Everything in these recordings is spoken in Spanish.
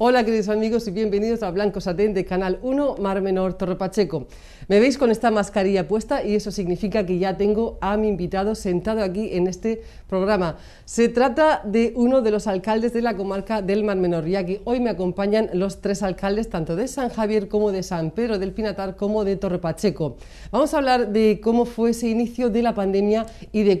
Hola queridos amigos y bienvenidos a Blanco Satén de Canal 1 Mar Menor Torre Pacheco. Me veis con esta mascarilla puesta y eso significa que ya tengo a mi invitado sentado aquí en este programa. Se trata de uno de los alcaldes de la comarca del Mar Menor y aquí hoy me acompañan los tres alcaldes tanto de San Javier como de San Pedro del Pinatar como de Torre Pacheco. Vamos a hablar de cómo fue ese inicio de la pandemia y de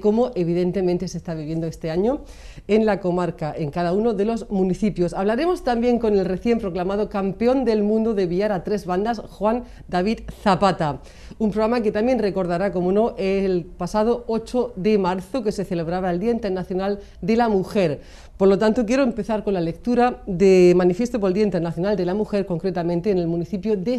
cómo evidentemente se está viviendo este año en la comarca, en cada uno de los municipios. Hablaremos también con el recién proclamado campeón del mundo de billar a tres bandas, Juan David Zapata. Un programa que también recordará, como no, el pasado 8 de marzo, que se celebraba el Día Internacional de la Mujer. Por lo tanto, quiero empezar con la lectura de Manifiesto por el Día Internacional de la Mujer, concretamente en el municipio de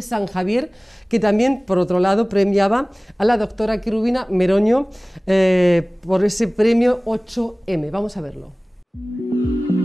San Javier, que también, por otro lado, premiaba a la doctora Querubina Meroño eh, por ese premio 8M. Vamos a verlo.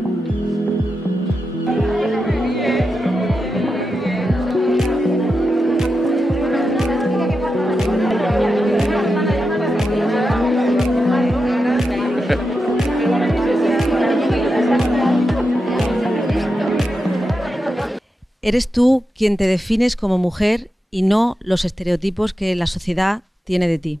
Eres tú quien te defines como mujer y no los estereotipos que la sociedad tiene de ti.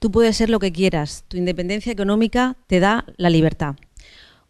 Tú puedes ser lo que quieras, tu independencia económica te da la libertad.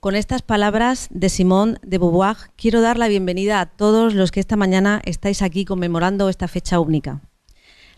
Con estas palabras de Simone de Beauvoir quiero dar la bienvenida a todos los que esta mañana estáis aquí conmemorando esta fecha única.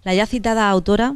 La ya citada autora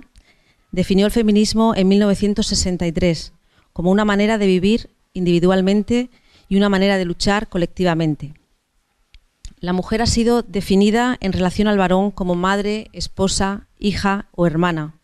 definió el feminismo en 1963 como una manera de vivir individualmente y una manera de luchar colectivamente. La mujer ha sido definida en relación al varón como madre, esposa, hija o hermana,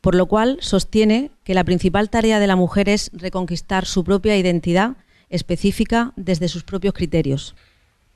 por lo cual sostiene que la principal tarea de la mujer es reconquistar su propia identidad específica desde sus propios criterios.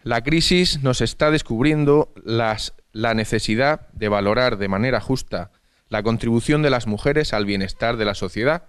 La crisis nos está descubriendo la necesidad de valorar de manera justa la contribución de las mujeres al bienestar de la sociedad.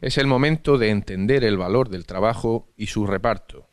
Es el momento de entender el valor del trabajo y su reparto.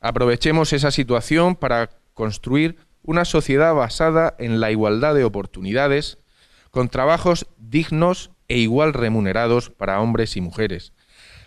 Aprovechemos esa situación para construir una sociedad basada en la igualdad de oportunidades, con trabajos dignos e igual remunerados para hombres y mujeres,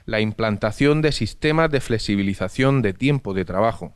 la implantación de sistemas de flexibilización de tiempo de trabajo,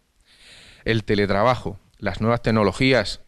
el teletrabajo, las nuevas tecnologías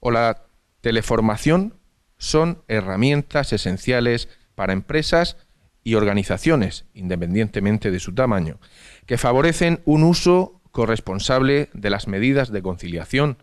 o la teleformación son herramientas esenciales para empresas y organizaciones, independientemente de su tamaño, que favorecen un uso corresponsable de las medidas de conciliación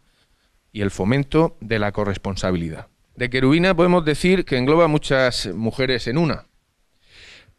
y el fomento de la corresponsabilidad. De querubina podemos decir que engloba muchas mujeres en una.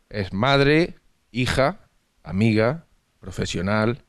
Es madre, hija, amiga, profesional,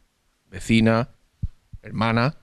vecina, hermana.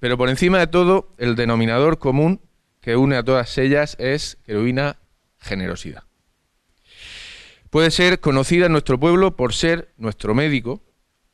Pero por encima de todo, el denominador común que une a todas ellas es querubina generosidad. Puede ser conocida en nuestro pueblo por ser nuestro médico,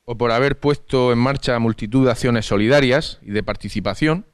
o por haber puesto en marcha multitud de acciones solidarias y de participación,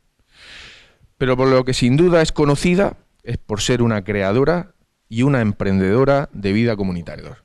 pero por lo que sin duda es conocida es por ser una creadora y una emprendedora de vida comunitaria.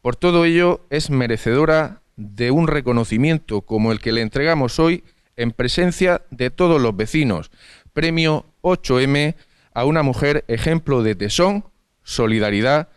Por todo ello es merecedora de un reconocimiento como el que le entregamos hoy en presencia de todos los vecinos, premio 8M a una mujer ejemplo de tesón, solidaridad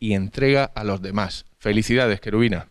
y entrega a los demás. Felicidades, Querubina.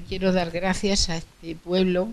Quiero dar gracias a este pueblo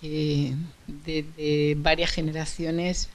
que desde varias generaciones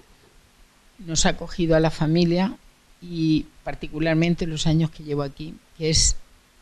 nos ha acogido a la familia y particularmente los años que llevo aquí, que es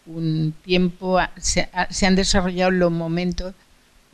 un tiempo, se, se han desarrollado los momentos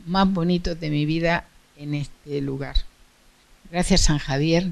más bonitos de mi vida en este lugar. Gracias San Javier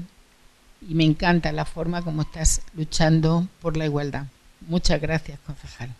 y me encanta la forma como estás luchando por la igualdad. Muchas gracias, concejal.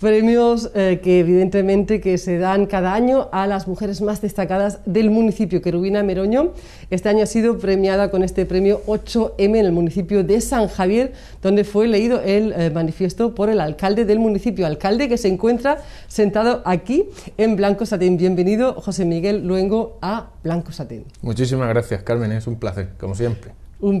Premios eh, que evidentemente que se dan cada año a las mujeres más destacadas del municipio. Querubina Meroño este año ha sido premiada con este premio 8M en el municipio de San Javier, donde fue leído el eh, manifiesto por el alcalde del municipio, alcalde que se encuentra sentado aquí en Blanco Satén. Bienvenido, José Miguel Luengo, a Blanco Satén. Muchísimas gracias, Carmen, es un placer, como siempre. Un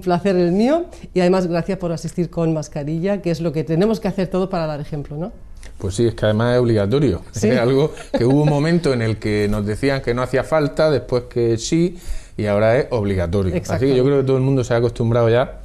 placer el mío y además gracias por asistir con mascarilla, que es lo que tenemos que hacer todos para dar ejemplo, ¿no? Pues sí, es que además es obligatorio. Es algo que hubo un momento en el que nos decían que no hacía falta, después que sí, y ahora es obligatorio. Así que yo creo que todo el mundo se ha acostumbrado ya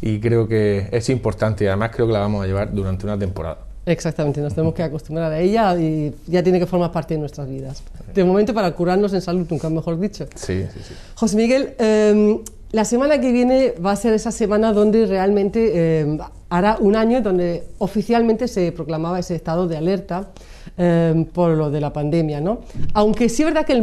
y creo que es importante y además creo que la vamos a llevar durante una temporada. Exactamente, nos tenemos que acostumbrar a ella y ya tiene que formar parte de nuestras vidas. De momento para curarnos en salud, nunca mejor dicho. Sí, sí, sí. José Miguel, eh, la semana que viene va a ser esa semana donde realmente eh, hará un año donde oficialmente se proclamaba ese estado de alerta eh, por lo de la pandemia, ¿no? Aunque sí es verdad que el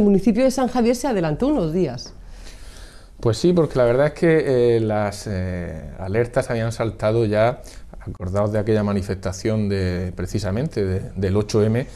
municipio de San Javier se adelantó unos días. Pues sí, porque la verdad es que eh, las alertas habían saltado ya, acordados de aquella manifestación de precisamente del 8M,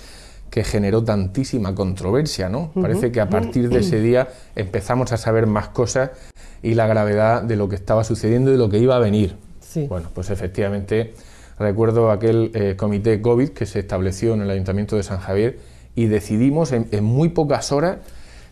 que generó tantísima controversia, ¿no? Parece que a partir de ese día empezamos a saber más cosas y la gravedad de lo que estaba sucediendo y de lo que iba a venir. Bueno, pues efectivamente recuerdo aquel eh, comité COVID que se estableció en el Ayuntamiento de San Javier y decidimos en, muy pocas horas,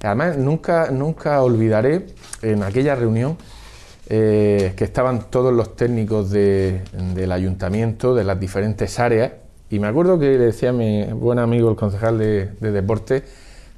además nunca, nunca olvidaré en aquella reunión eh, que estaban todos los técnicos del ayuntamiento, de las diferentes áreas, y me acuerdo que le decía a mi buen amigo, el concejal de, deporte,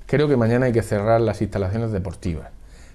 creo que mañana hay que cerrar las instalaciones deportivas,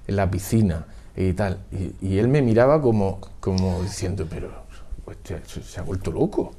en la piscina y tal. Y, él me miraba como, como diciendo, pero se ha vuelto loco.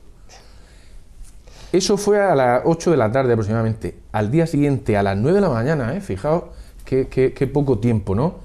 Eso fue a las 8 de la tarde aproximadamente. Al día siguiente, a las 9 de la mañana, ¿eh? fijaos qué, qué, poco tiempo, ¿no?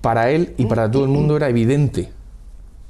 Para él y para todo el mundo era evidente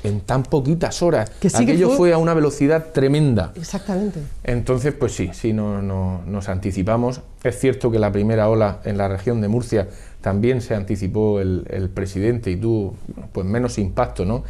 en tan poquitas horas. Que Aquello fue... a una velocidad tremenda. Exactamente. Entonces, pues sí, sí, no, nos anticipamos. Es cierto que la primera ola en la región de Murcia también se anticipó el, presidente y tuvo pues menos impacto, ¿no?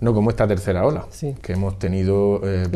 No como esta tercera ola, que hemos tenido eh,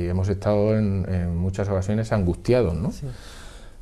y hemos estado en, en, muchas ocasiones angustiados, ¿no?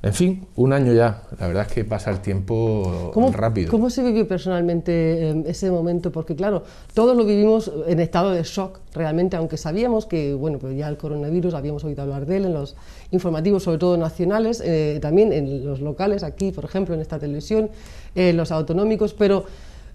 En fin, un año ya. La verdad es que pasa el tiempo rápido. ¿Cómo se vivió personalmente em, ese momento? Porque claro, todos lo vivimos en estado de shock realmente, aunque sabíamos que bueno, pues ya el coronavirus, habíamos oído hablar de él en los informativos, sobre todo nacionales, eh, también en los locales, aquí, por ejemplo, en esta televisión, en los autonómicos, pero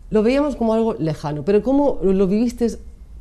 lo veíamos como algo lejano. Pero ¿cómo lo viviste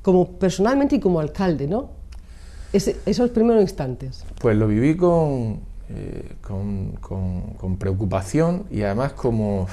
como personalmente y como alcalde, no? esos primeros instantes. Pues lo viví con eh, con, preocupación y además como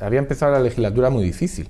había empezado la legislatura muy difícil.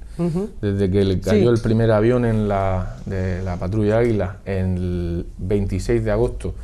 Desde que le cayó el primer avión en la, de la patrulla Águila en el 26 de agosto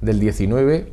del 19,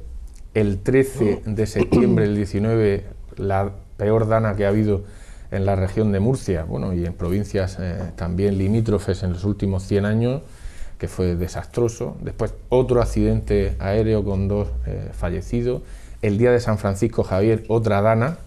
el 13 de septiembre del 19, la peor dana que ha habido en la región de Murcia, bueno, y en provincias eh, también limítrofes en los últimos 100 años, que fue desastroso. Después otro accidente aéreo con dos eh, fallecidos. El día de San Francisco Javier, otra dana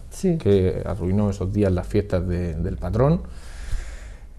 que arruinó esos días las fiestas del patrón.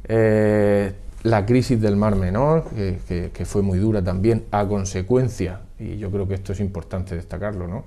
Eh, la crisis del Mar Menor, que, fue muy dura también, a consecuencia, y yo creo que esto es importante destacarlo, ¿no?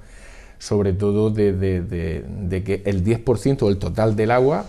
sobre todo de, de que el 10% del total del agua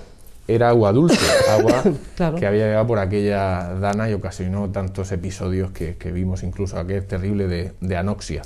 era agua dulce, agua que había llegado por aquella dana y ocasionó tantos episodios que, vimos incluso aquel terrible de, anoxia.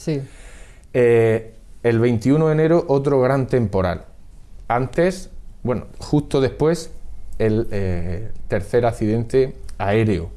Eh, el 21 de enero otro gran temporal. Antes, bueno, justo después el eh, tercer accidente aéreo.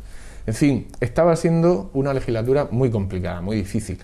En fin, estaba siendo una legislatura muy complicada, muy difícil.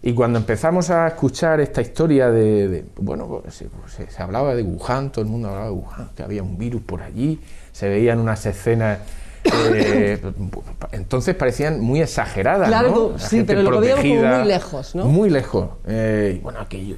Y cuando empezamos a escuchar esta historia de, bueno, pues, se, hablaba de Wuhan, todo el mundo hablaba de Wuhan, que había un virus por allí, se veían unas escenas, eh, entonces parecían muy exageradas. Claro, sí, pero lo veíamos como muy lejos, ¿no? Muy lejos. Eh, y bueno, aquello.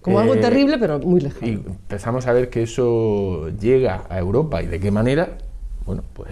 como algo eh, terrible, pero muy lejos. Y empezamos a ver que eso llega a Europa y de qué manera, bueno, pues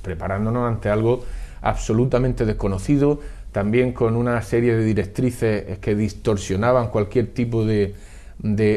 preparándonos ante algo absolutamente desconocido, también con una serie de directrices que distorsionaban cualquier tipo de,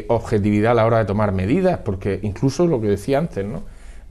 objetividad a la hora de tomar medidas, porque incluso lo que decía antes, ¿no?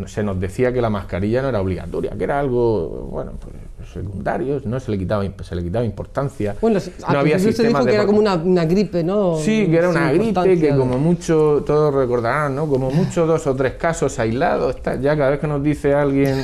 se nos decía que la mascarilla no era obligatoria, que era algo, bueno, pues, secundarios, no se le quitaba, se le quitaba importancia. Bueno, no había se dijo que era como una, gripe, ¿no? Sí, que era una gripe, que como mucho, todos recordarán, ¿no? Como mucho dos o tres casos aislados, ya cada vez que nos dice alguien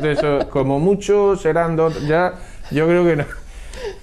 de eso, como mucho serán dos, ya yo creo que,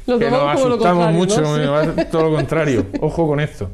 no, que nos asustamos mucho, todo lo contrario, ojo con esto.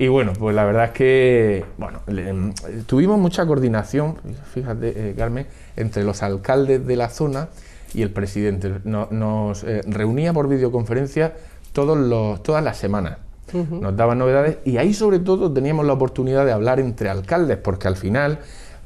Y bueno, pues la verdad es que bueno, em, tuvimos mucha coordinación, fíjate, eh, Carmen, entre los alcaldes de la zona y el presidente. nos eh, reunía por videoconferencia todos los, todas las semanas. Nos daban novedades y ahí sobre todo teníamos la oportunidad de hablar entre alcaldes, porque al final,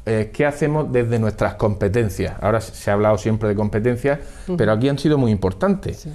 eh, ¿qué hacemos desde nuestras competencias? Ahora se ha hablado siempre de competencias, pero aquí han sido muy importantes.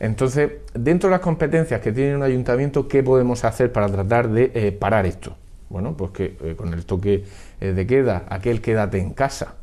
Entonces, dentro de las competencias que tiene un ayuntamiento, ¿qué podemos hacer para tratar de eh, parar esto? Bueno, pues que eh, con el toque de queda, aquel quédate en casa,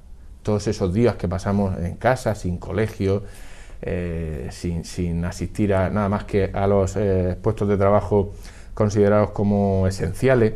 todos esos días que pasamos en casa, sin colegio, sin, asistir a nada más que a los puestos de trabajo considerados como esenciales,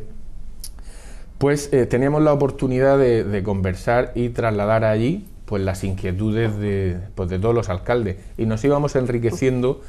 pues teníamos la oportunidad de conversar y trasladar allí pues las inquietudes de, pues, de todos los alcaldes y nos íbamos enriqueciendo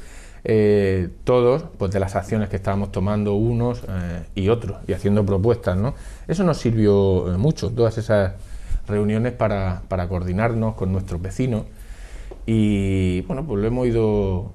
eh, todos pues de las acciones que estábamos tomando unos eh, y otros y haciendo propuestas ¿no? eso nos sirvió eh, mucho todas esas reuniones para, para, coordinarnos con nuestros vecinos y bueno pues lo hemos ido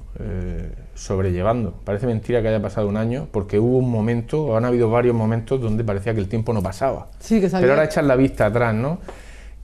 sobrellevando. Parece mentira que haya pasado un año porque hubo un momento o han habido varios momentos donde parecía que el tiempo no pasaba. Sí, que pero ahora echar la vista atrás no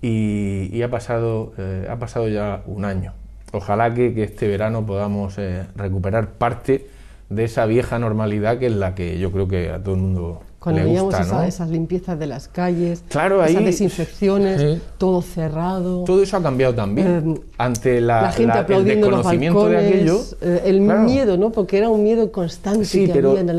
y, ha, pasado, eh, ha pasado ya un año. Ojalá que, este verano podamos eh, recuperar parte de esa vieja normalidad que es la que yo creo que a todo el mundo Cuando le gusta, esa, esas limpiezas de las calles, claro, esas desinfecciones, todo cerrado. Todo eso ha cambiado también. Eh, ante la, gente aplaudiendo el desconocimiento de aquello. el miedo, ¿no? Porque era un miedo constante que había en el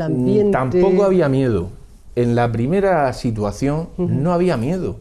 ambiente. Tampoco había miedo. En la primera situación no había miedo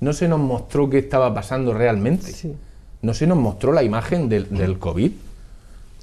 no se nos mostró qué estaba pasando realmente. No se nos mostró la imagen del, del, COVID.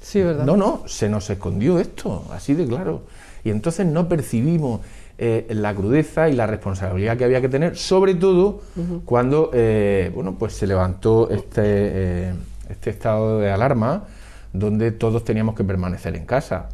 Sí, ¿verdad? No, no, se nos escondió esto, así de claro. Y entonces no percibimos eh, la crudeza y la responsabilidad que había que tener, sobre todo cuando eh, bueno, pues se levantó este, eh, este estado de alarma donde todos teníamos que permanecer en casa.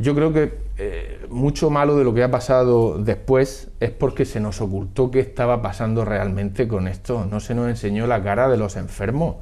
Yo creo que mucho malo de lo que ha pasado después es porque se nos ocultó qué estaba pasando realmente con esto. No se nos enseñó la cara de los enfermos.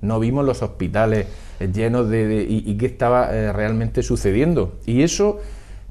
No vimos los hospitales llenos de... y, qué estaba realmente sucediendo. Y eso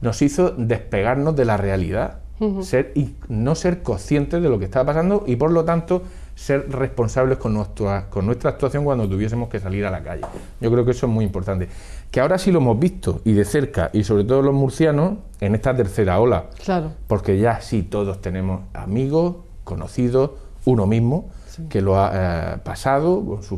nos hizo despegarnos de la realidad. ser, y no ser conscientes de lo que estaba pasando y por lo tanto ser responsables con nuestra, con nuestra actuación cuando tuviésemos que salir a la calle. Yo creo que eso es muy importante que ahora sí lo hemos visto y de cerca, y sobre todo los murcianos, en esta tercera ola. Claro. Porque ya sí todos tenemos amigos, conocidos, uno mismo, que lo ha eh, pasado con su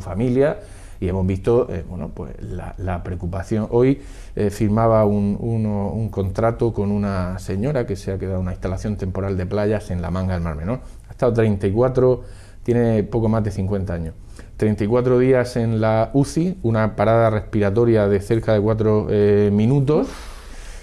familia y hemos visto eh, bueno, pues la, preocupación. Hoy eh, firmaba un, un, contrato con una señora que se ha quedado en una instalación temporal de playas en la manga del Mar Menor. Ha estado 34, tiene poco más de 50 años. 34 días en la UCI, una parada respiratoria de cerca de 4 eh, minutos.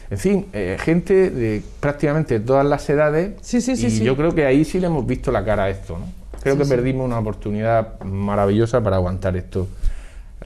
En fin, eh, gente de prácticamente todas las edades. Sí, sí, sí, y yo creo que ahí sí le hemos visto la cara a esto. ¿no? Creo que perdimos una oportunidad maravillosa para aguantar esto.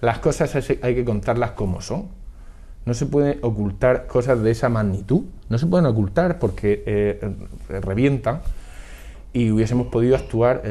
Las cosas hay que contarlas como son. No se pueden ocultar cosas de esa magnitud. No se pueden ocultar porque eh, revientan y hubiésemos podido actuar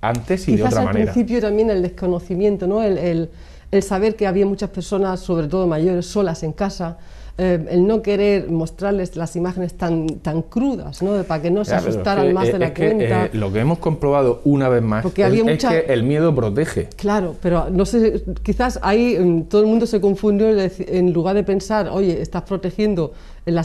antes y de otra manera. al principio también el desconocimiento, ¿no? El, el, saber que había muchas personas, sobre todo mayores, solas en casa, eh, el no querer mostrarles las imágenes tan, tan crudas, ¿no? para que no se asustaran más de la cuenta. Eh, lo que hemos comprobado una vez más es, que el miedo protege. Claro, pero no sé, quizás ahí mm, todo el mundo se confundió en lugar de pensar, oye, estás protegiendo la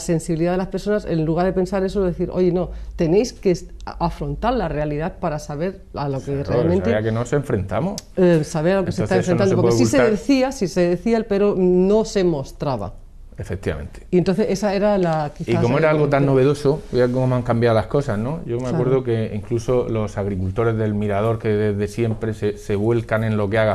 sensibilidad de las personas, en lugar de pensar eso, decir, oye, no, tenéis que afrontar la realidad para saber a lo que realmente... Sabía que nos enfrentamos. Eh, saber a lo que se está enfrentando, porque sí se decía, sí se decía, pero no se mostraba. Efectivamente. Y entonces esa era la... y como era algo tan novedoso, ya cómo han cambiado las cosas, ¿no? Yo me acuerdo que incluso los agricultores del Mirador, que desde siempre se, vuelcan en lo que haga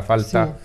falta,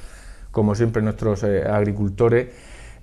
como siempre nuestros eh, agricultores,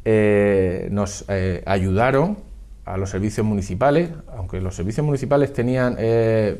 eh, nos eh, ayudaron a los servicios municipales, aunque los servicios municipales tenían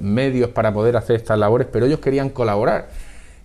medios para poder hacer estas labores, pero ellos querían colaborar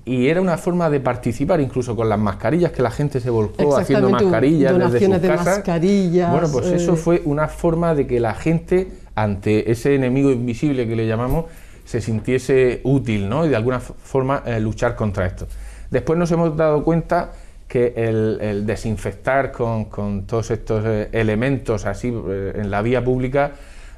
y era una forma de participar incluso con las mascarillas que la gente se volcó haciendo mascarillas desde sus de mascarillas. Bueno, pues eso eh. fue una forma de que la gente ante ese enemigo invisible que le llamamos se sintiese útil, ¿no? Y de alguna forma eh, luchar contra esto. Después nos hemos dado cuenta que el, desinfectar con, todos estos eh, elementos así en la vía pública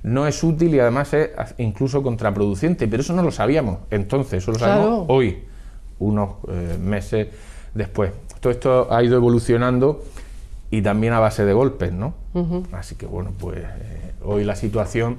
no es útil y además es incluso contraproducente, pero eso no lo sabíamos entonces, eso lo sabemos hoy unos eh, meses después. Todo esto ha ido evolucionando y también a base de golpes, ¿no? Así que bueno, pues eh, hoy la situación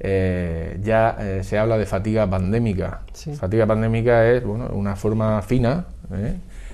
eh, ya se habla de fatiga pandémica. Fatiga pandémica es bueno, una forma fina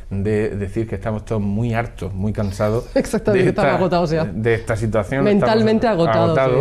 de decir que estamos todos muy hartos, muy cansados de, esta, agotados de esta situación. Mentalmente agotados.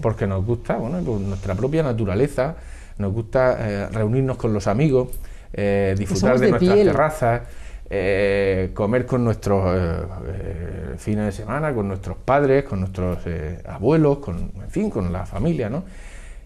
Porque nos gusta bueno, pues nuestra propia naturaleza, nos gusta reunirnos con los amigos, eh, disfrutar de, nuestras terrazas, eh, comer con nuestros eh, fines de semana, con nuestros padres, con nuestros abuelos, con, en fin, con la familia, ¿no?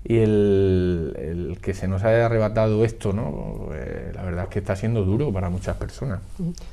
Y el, que se nos haya arrebatado esto, ¿no? la verdad es que está siendo duro para muchas personas.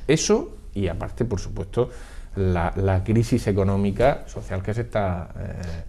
Eso, y aparte, por supuesto, la, crisis económica, social que se está.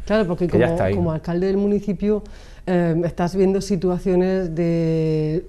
claro, porque como, como, alcalde del municipio estás viendo situaciones de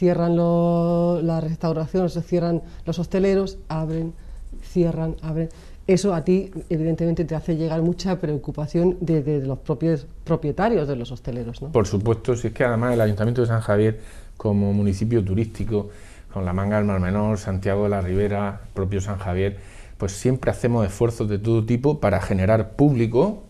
cierran la restauración, se cierran los hosteleros, abren, cierran, abren. Eso a ti, evidentemente, te hace llegar mucha preocupación de, los propios propietarios de los hosteleros. ¿no? Por supuesto, si es que además el Ayuntamiento de San Javier, como municipio turístico, con la Manga del Mar Menor, Santiago de la Ribera, propio San Javier, pues siempre hacemos esfuerzos de todo tipo para generar público,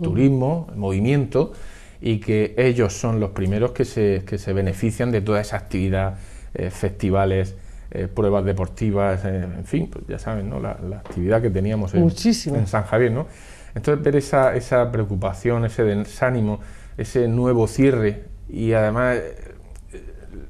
turismo, movimiento, y que ellos son los primeros que se, que se benefician de toda esa actividad eh, festivales, eh, pruebas deportivas, eh, en fin, pues ya saben, ¿no? la, actividad que teníamos en, en, San Javier. ¿no? Entonces ver esa, esa preocupación, ese desánimo, ese nuevo cierre y además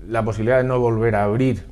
la posibilidad de no volver a abrir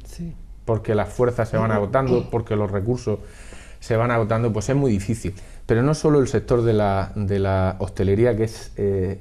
porque las fuerzas se van agotando, porque los recursos se van agotando, pues es muy difícil. Pero no solo el sector de la, de la hostelería, que es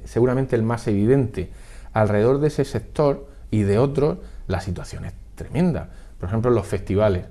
seguramente el más evidente, alrededor de ese sector y de otros la situación es tremenda. Por ejemplo, en los festivales,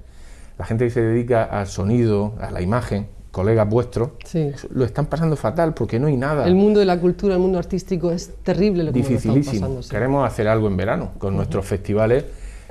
la gente que se dedica al sonido, a la imagen, colegas vuestros, lo están pasando fatal porque no hay nada. El mundo de la cultura, el mundo artístico es terrible lo que Dificilísimo. Queremos hacer algo en verano con nuestros festivales.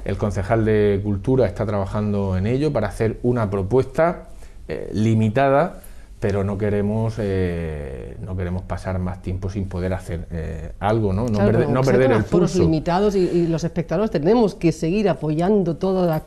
El concejal de Cultura está trabajando en ello para hacer una propuesta eh, limitada pero no queremos eh, no queremos pasar más tiempo sin poder hacer eh, algo, ¿no? No, perder, el pulso. limitados y, los espectadores tenemos que seguir apoyando todo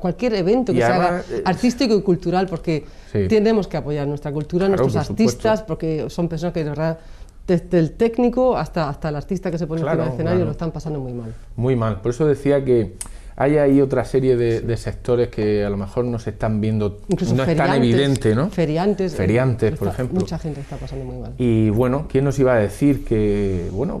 cualquier evento que sea eh, artístico y cultural porque tenemos que apoyar nuestra cultura, nuestros artistas, porque son personas que de verdad desde el técnico hasta, hasta el artista que se pone encima del escenario lo están pasando muy mal. Muy mal. Por eso decía que hay ahí otra serie de, sectores que a lo mejor no se están viendo, no es tan evidente, ¿no? Feriantes. Feriantes, por ejemplo. Mucha gente está pasando muy mal. Y bueno, ¿quién nos iba a decir que, bueno,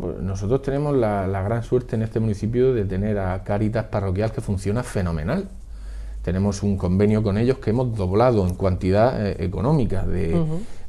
pues nosotros tenemos la, gran suerte en este municipio de tener a Caritas Parroquial que funciona fenomenal. Tenemos un convenio con ellos que hemos doblado en cantidad eh, económica de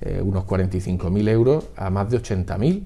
eh, unos 45.000 euros a más de 80.000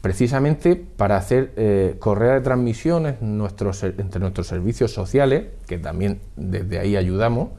precisamente para hacer eh, correa de transmisiones nuestros, entre nuestros servicios sociales, que también desde ahí ayudamos,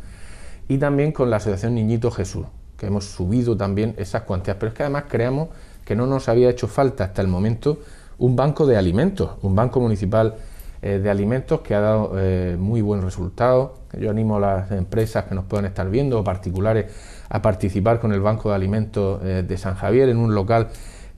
y también con la Asociación Niñito Jesús, que hemos subido también esas cuantías. Pero es que además creamos que no nos había hecho falta hasta el momento un banco de alimentos, un banco municipal eh, de alimentos que ha dado eh, muy buen resultado. Yo animo a las empresas que nos puedan estar viendo o particulares a participar con el Banco de Alimentos de San Javier en un local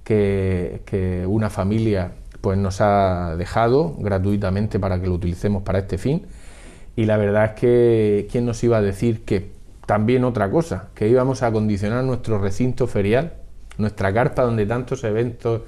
que, una familia pues nos ha dejado gratuitamente para que lo utilicemos para este fin. Y la verdad es que, ¿quién nos iba a decir que también otra cosa, que íbamos a acondicionar nuestro recinto ferial, nuestra carpa donde tantos eventos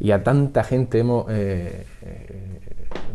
y a tanta gente hemos eh, eh,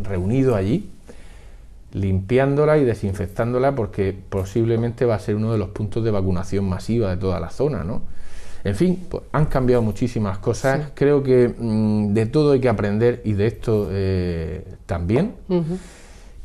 reunido allí, limpiándola y desinfectándola porque posiblemente va a ser uno de los puntos de vacunación masiva de toda la zona, ¿no? En fin, pues, han cambiado muchísimas cosas. Creo que mm, de todo hay que aprender y de esto eh, también.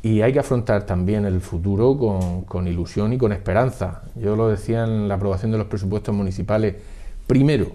Y hay que afrontar también el futuro con, ilusión y con esperanza. Yo lo decía en la aprobación de los presupuestos municipales. Primero,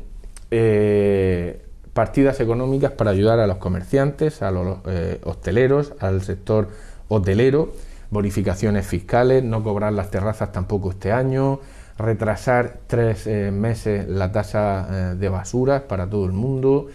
eh, partidas económicas para ayudar a los comerciantes, a los eh, hosteleros, al sector hotelero, bonificaciones fiscales, no cobrar las terrazas tampoco este año, retrasar tres eh, meses la tasa eh, de basuras para todo el mundo.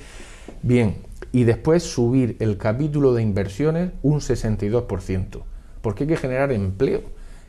Bien, y después subir el capítulo de inversiones un 62%, porque hay que generar empleo.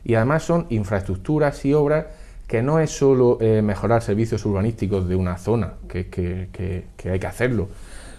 Y además son infraestructuras y obras que no es solo eh, mejorar servicios urbanísticos de una zona, que, hay que hacerlo,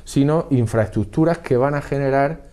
sino infraestructuras que van a generar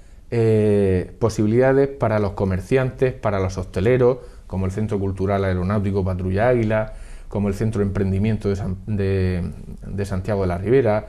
posibilidades para los comerciantes, para los hosteleros, como el Centro Cultural Aeronáutico Patrulla Águila, como el Centro de Emprendimiento de, de, Santiago de la Ribera,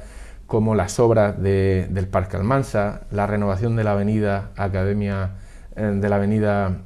como las obras del Parque Almansa, la renovación de la avenida Academia, eh, de la avenida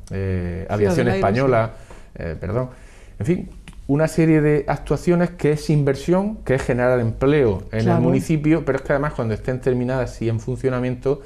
Aviación Española, perdón, en fin, una serie de actuaciones que es inversión, que es generar empleo en el municipio, pero es que además cuando estén terminadas y en funcionamiento,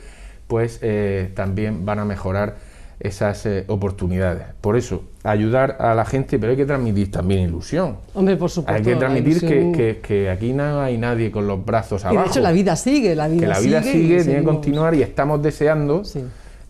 pues eh, también van a mejorar esas eh, oportunidades. Por eso, ayudar a la gente, pero hay que transmitir también ilusión. Hombre, por supuesto. Hay que transmitir que, aquí no hay nadie con los brazos abajo. Y de hecho la vida sigue, la vida Que la vida sigue, tiene que continuar y estamos deseando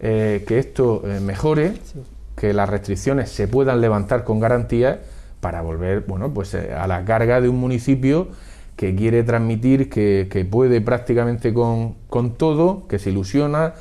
eh, que esto mejore, que las restricciones se puedan levantar con garantía para volver bueno, pues, eh, a la carga de un municipio que quiere transmitir que, puede prácticamente con, todo, que se ilusiona,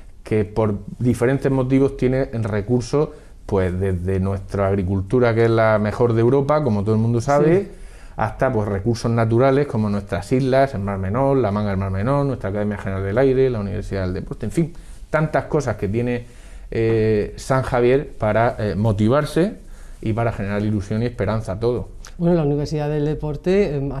que por diferentes motivos tiene recursos, pues desde nuestra agricultura, que es la mejor de Europa, como todo el mundo sabe, hasta pues recursos naturales como nuestras islas, el Mar Menor, la Manga del Mar Menor, nuestra Academia General del Aire, la Universidad del Deporte, en fin, tantas cosas que tiene eh, San Javier para eh, motivarse y para generar ilusión y esperanza a todo. Bueno, la Universidad del Deporte em, ha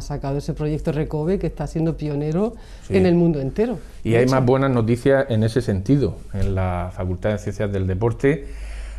sacado ese proyecto Recobe que está siendo pionero en el mundo entero. Y hay más buenas noticias en ese sentido. En la Facultad de Ciencias del Deporte,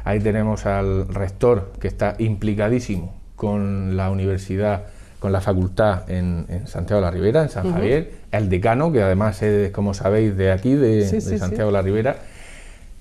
ahí tenemos al rector que está implicadísimo con la universidad, con la facultad en, Santiago de la Ribera, en San Javier, el decano, que además es, como sabéis, de aquí, de, Santiago de la Ribera.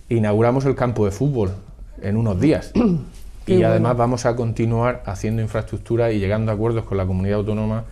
Inauguramos el campo de fútbol en unos días. y además vamos a continuar haciendo infraestructura y llegando a acuerdos con la comunidad autónoma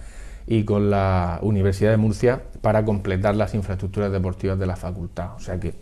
y con la Universidad de Murcia para completar las infraestructuras deportivas de la facultad. O sea que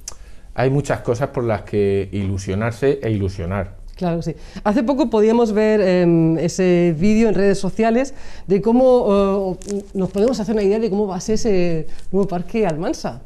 hay muchas cosas por las que ilusionarse e ilusionar. Claro, sí. Hace poco podíamos ver em, ese vídeo en redes sociales de cómo eh, nos podemos hacer una idea de cómo va a ser ese nuevo parque Almansa.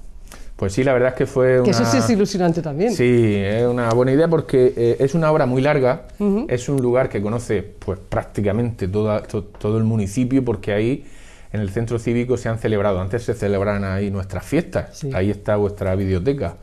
Pues sí, la verdad es que fue una... Que eso sí es ilusionante también. Sí, es una buena idea porque eh, es una obra muy larga, es un lugar que conoce pues prácticamente toda, todo el municipio porque ahí en el centro cívico se han celebrado, antes se celebraban ahí nuestras fiestas, ahí está vuestra biblioteca,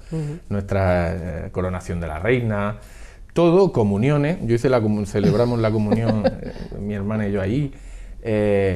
nuestra eh, coronación de la reina, todo, comuniones, yo hice la celebramos la comunión, eh, mi hermana y yo allí,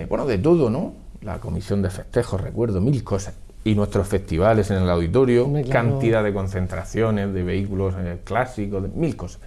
bueno, de todo, ¿no? La comisión de festejos, recuerdo, mil cosas y nuestros festivales en el auditorio, cantidad de concentraciones de vehículos eh, clásicos, de mil cosas.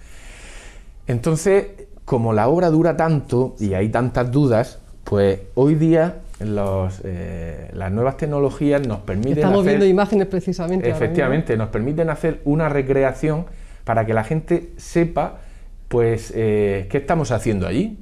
Entonces, como la obra dura tanto y hay tantas dudas, pues hoy día los, eh, las nuevas tecnologías nos permiten Estamos viendo imágenes precisamente. Efectivamente, nos permiten hacer una recreación para que la gente sepa pues eh, qué estamos haciendo allí.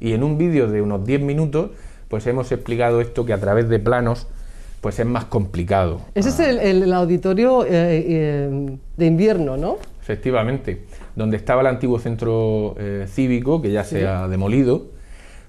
Y en un vídeo de unos 10 minutos, pues hemos explicado esto que a través de planos pues es más complicado. Ese es el, auditorio eh, eh, de invierno, ¿no? Efectivamente, donde estaba el antiguo centro eh, cívico, que ya se ha demolido,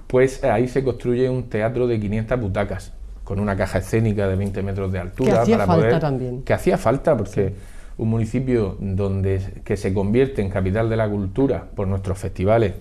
pues ahí se construye un teatro de 500 butacas, con una caja escénica de 20 metros de altura. Que hacía falta también. Que hacía falta, porque un municipio donde, que se convierte en capital de la cultura por nuestros festivales,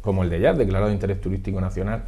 como el de Jazz, declarado de interés turístico nacional,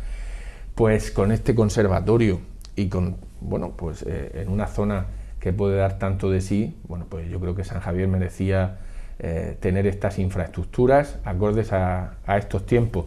pues con este conservatorio y con bueno, pues eh, en una zona que puede dar tanto de sí, bueno, pues yo creo que San Javier merecía eh, tener estas infraestructuras acordes a, estos tiempos.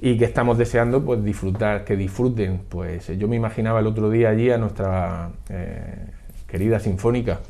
Y que estamos deseando pues disfrutar, que disfruten. Pues yo me imaginaba el otro día allí a nuestra eh, querida sinfónica.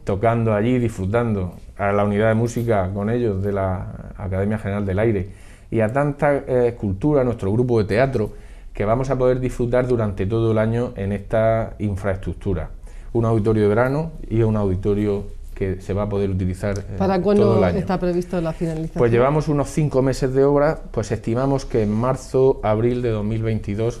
Tocando allí, disfrutando a la unidad de música con ellos de la Academia General del Aire. Y a tanta cultura, nuestro grupo de teatro que vamos a poder disfrutar durante todo el año en esta infraestructura. Un auditorio de verano y un auditorio que se va a poder utilizar eh, ¿Para cuándo está previsto la finalización? Pues llevamos unos cinco meses de obra, pues estimamos que en marzo, abril de 2022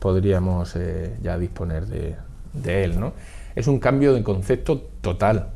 podríamos eh, ya disponer de, él. ¿no? Es un cambio de concepto total.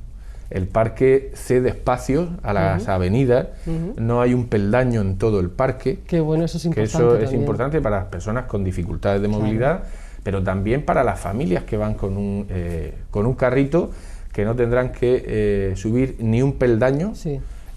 El parque cede espacios a las avenidas, no hay un peldaño en todo el parque. Qué bueno, eso es importante. Que eso es importante para las personas con dificultades de movilidad, pero también para las familias que van con un, eh, con un carrito que no tendrán que eh, subir ni un peldaño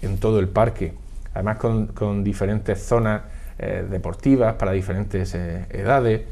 en todo el parque. Además con, diferentes zonas eh, deportivas para diferentes edades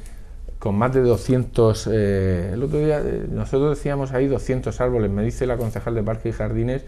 con más de 200, eh, el otro día eh, nosotros decíamos ahí 200 árboles, me dice la concejal de Parques y Jardines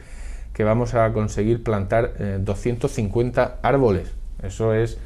que vamos a conseguir plantar 250 eh, árboles. Eso es,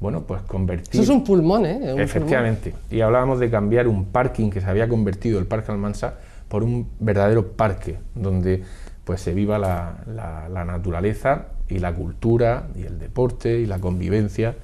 bueno, pues convertir... Eso es un pulmón, ¿eh? efectivamente. Y hablábamos de cambiar un parking que se había convertido, el Parque Almansa, por un verdadero parque, donde pues se viva la, naturaleza y la cultura y el deporte y la convivencia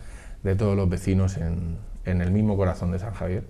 de todos los vecinos en, en el mismo corazón de San Javier.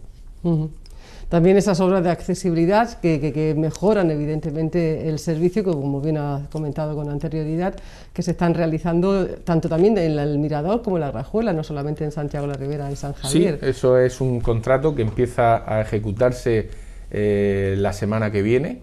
También esas obras de accesibilidad que, mejoran evidentemente el servicio, que como bien ha comentado con anterioridad, que se están realizando tanto también en el Mirador como en la Grajuela, no solamente en Santiago la Ribera, en San Javier. Sí, eso es un contrato que empieza a ejecutarse eh, la semana que viene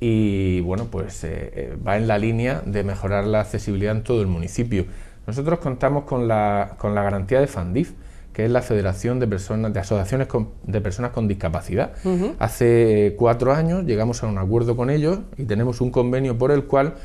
y bueno, pues eh, eh, va en la línea de mejorar la accesibilidad en todo el municipio. Nosotros contamos con la, con la garantía de FANDIF, que es la Federación de Personas de Asociaciones de Personas con Discapacidad. Hace cuatro años llegamos a un acuerdo con ellos y tenemos un convenio por el cual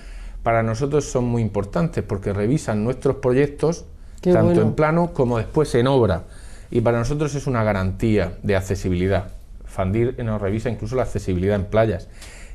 para nosotros son muy importantes porque revisan nuestros proyectos tanto en plano como después en obra y para nosotros es una garantía de accesibilidad. Fandir nos revisa incluso la accesibilidad en playas.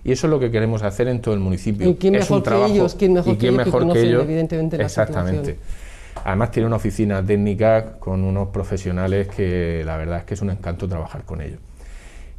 Y eso es lo que queremos hacer en todo el municipio. ¿Y quién mejor que ellos? ¿Quién mejor, que, mejor que, ellos? Evidentemente, Exactamente. Además tiene una oficina técnica con unos profesionales que la verdad es que es un encanto trabajar con ellos.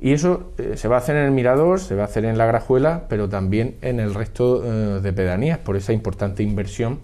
Y eso eh, se va a hacer en el Mirador, se va a hacer en la Grajuela, pero también en el resto eh, de pedanías, por esa importante inversión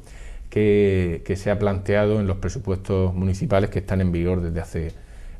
que, se ha planteado en los presupuestos municipales que están en vigor desde hace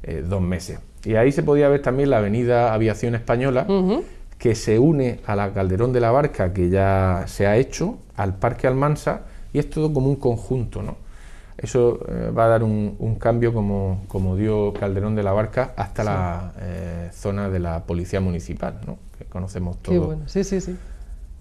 eh, dos meses. Y ahí se podía ver también la avenida Aviación Española, que se une a la Calderón de la Barca, que ya se ha hecho, al Parque Almansa, y es todo como un conjunto, ¿no? Eso eh, va a dar un, cambio como, como, dio Calderón de la Barca hasta la eh, zona de la Policía Municipal, ¿no? que conocemos todos. Qué bueno, sí, sí, sí.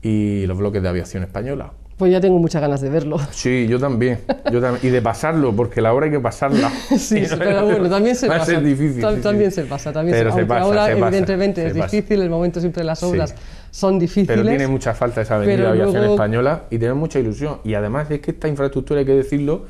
Y los bloques de aviación española. Pues ya tengo muchas ganas de verlo. Sí, yo también. Yo también. Y de pasarlo, porque la hora hay que pasarla. sí, pero bueno, también se va pasa. a ser difícil. también se pasa. También pero se, pasa, ahora, evidentemente, es difícil, el momento siempre de las obras son difíciles. Pero tiene mucha falta esa avenida de aviación española y tenemos mucha ilusión. Y además es que esta infraestructura, hay que decirlo,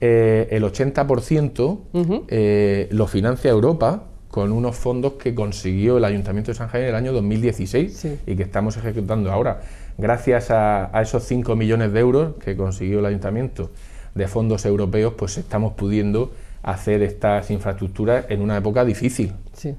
eh, el 80% eh, lo financia Europa con unos fondos que consiguió el Ayuntamiento de San Jaime en el año 2016 y que estamos ejecutando ahora. Gracias a, esos 5 millones de euros que consiguió el Ayuntamiento de fondos europeos, pues estamos pudiendo hacer estas infraestructuras en una época difícil. Sí.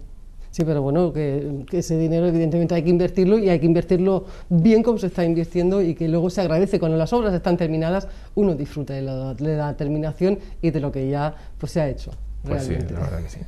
Sí, pero bueno, que, ese dinero evidentemente hay que invertirlo y hay que invertirlo bien como se está invirtiendo y que luego se agradece cuando las obras están terminadas, uno disfruta de la, terminación y de lo que ya pues, se ha hecho. Pues sí, la verdad que sí.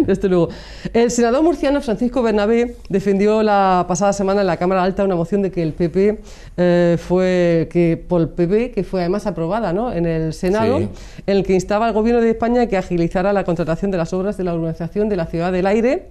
Desde luego. El senador murciano Francisco Bernabé defendió la pasada semana en la Cámara Alta una moción de que el PP eh, fue, que por el PP, que fue además aprobada ¿no? en el Senado, en el que instaba al Gobierno de España que agilizara la contratación de las obras de la urbanización de la Ciudad del Aire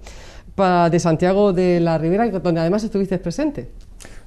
de Santiago de la Ribera, donde además estuviste presente.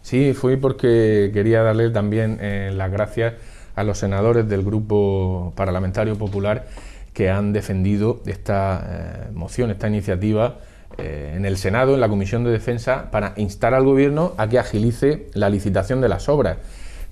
Sí, fui porque quería darle también eh, las gracias a los senadores del Grupo Parlamentario Popular que han defendido esta eh, moción, esta iniciativa eh, en el Senado, en la Comisión de Defensa, para instar al Gobierno a que agilice la licitación de las obras.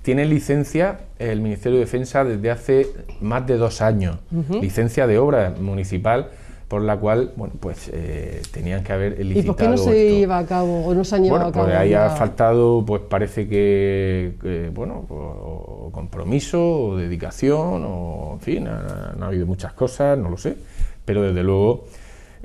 Tiene licencia el Ministerio de Defensa desde hace más de dos años, licencia de obra municipal por la cual, bueno, pues eh, tenían que haber licitado. ¿Y por qué no se lleva a cabo o no se han llevado a cabo? Pues ahí ha faltado, pues parece que, bueno, o compromiso, o dedicación, o en fin, no ha habido muchas cosas, no lo sé, pero desde luego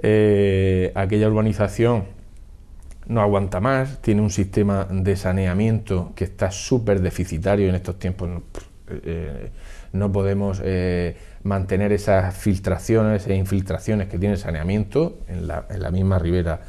eh, aquella urbanización no aguanta más, tiene un sistema de saneamiento que está súper deficitario en estos tiempos. No eh, podemos mantener esas filtraciones e infiltraciones que tiene saneamiento en la, misma ribera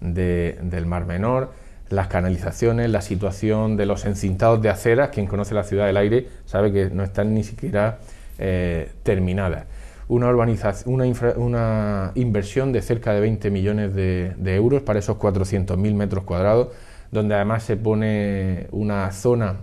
del Mar Menor, las canalizaciones, la situación de los encintados de aceras, quien conoce la ciudad del aire sabe que no están ni siquiera eh, terminadas. Una, urbanización, una, inversión de cerca de 20 millones de, euros para esos 400.000 metros cuadrados donde además se pone una zona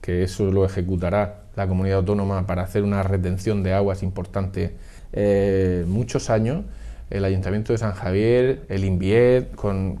que eso lo ejecutará la comunidad autónoma para hacer una retención de aguas importante eh, muchos años el Ayuntamiento de San Javier, el INVIED, con,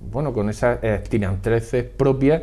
bueno, con esas directrices propias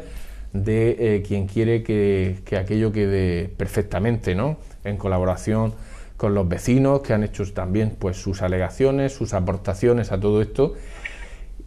de eh, quien quiere que, aquello quede perfectamente, ¿no? En colaboración con los vecinos que han hecho también pues sus alegaciones, sus aportaciones a todo esto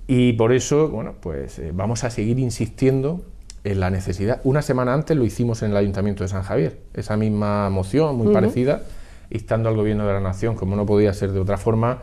y por eso, bueno, pues eh, vamos a seguir insistiendo en la necesidad. Una semana antes lo hicimos en el Ayuntamiento de San Javier, esa misma moción muy parecida, instando al Gobierno de la Nación, como no podía ser de otra forma,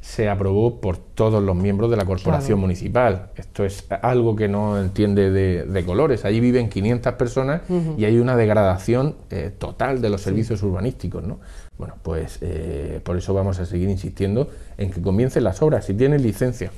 se aprobó por todos los miembros de la corporación municipal. Esto es algo que no entiende de, colores. Allí viven 500 personas y hay una degradación eh, total de los servicios urbanísticos. ¿no? Bueno, pues eh, por eso vamos a seguir insistiendo en que comiencen las obras. Si tienen licencia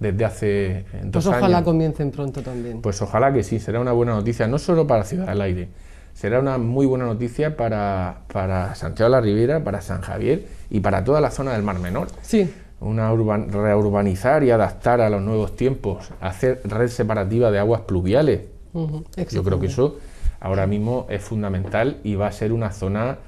desde hace eh, dos pues ojalá comiencen pronto también. Pues ojalá que sí, será una buena noticia, no solo para Ciudad del Aire, será una muy buena noticia para, para Santiago de la Ribera, para San Javier y para toda la zona del Mar Menor. Sí. Una reurbanizar y adaptar a los nuevos tiempos, hacer red separativa de aguas pluviales. Yo creo que eso ahora mismo es fundamental y va a ser una zona,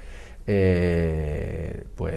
eh, pues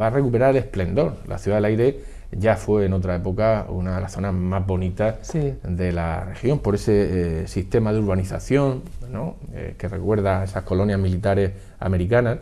va a recuperar el esplendor. La ciudad del aire ya fue en otra época una de las zonas más bonitas de la región, por ese eh, sistema de urbanización eh, que recuerda a esas colonias militares americanas,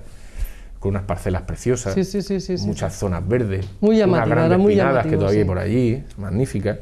con unas parcelas preciosas, muchas zonas verdes, muy unas grandes muy pinadas que todavía hay por allí, magníficas.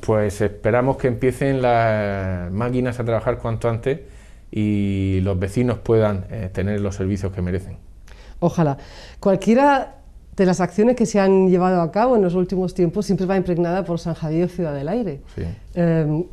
Pues esperamos que empiecen las máquinas a trabajar cuanto antes y los vecinos puedan eh, tener los servicios que merecen. Ojalá. Cualquiera de las acciones que se han llevado a cabo en los últimos tiempos siempre va impregnada por San Javier Ciudad del Aire. Eh,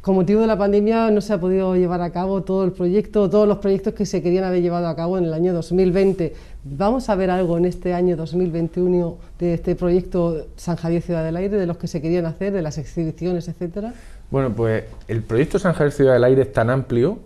con motivo de la pandemia no se ha podido llevar a cabo todo el proyecto, todos los proyectos que se querían haber llevado a cabo en el año 2020. ¿Vamos a ver algo en este año 2021 de este proyecto San Javier Ciudad del Aire, de los que se querían hacer, de las exhibiciones, etcétera? Bueno, pues el proyecto San Javier Ciudad del Aire es tan amplio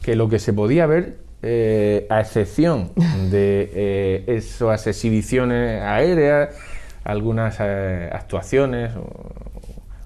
que lo que se podía ver eh, a excepción de eh, esas exhibiciones aéreas, algunas eh, actuaciones,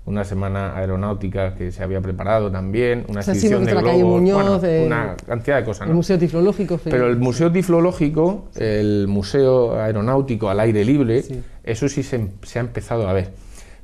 una semana aeronáutica que se había preparado también, una exhibición de globos, una cantidad de cosas. El Museo Tiflológico. Pero el Museo Tiflológico, el Museo Aeronáutico al aire libre, eso sí se, se, ha empezado a ver.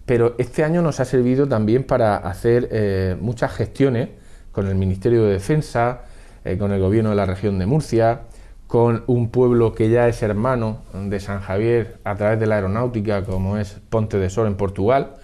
Pero este año nos ha servido también para hacer muchas gestiones con el Ministerio de Defensa, eh, con el gobierno de la región de Murcia, con un pueblo que ya es hermano de San Javier a través de la aeronáutica, como es Ponte de Sol en Portugal,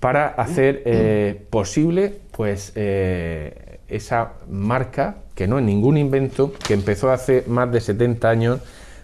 para hacer eh, posible pues, eh, esa marca, que no es ningún invento, que empezó hace más de 70 años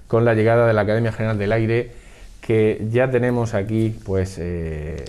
con la llegada de la Academia General del Aire, que ya tenemos aquí pues,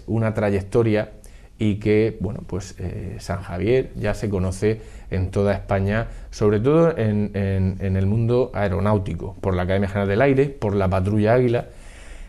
una trayectoria y que bueno, pues, San Javier ya se conoce en toda España, sobre todo en, el mundo aeronáutico, por la Academia General del Aire, por la Patrulla Águila.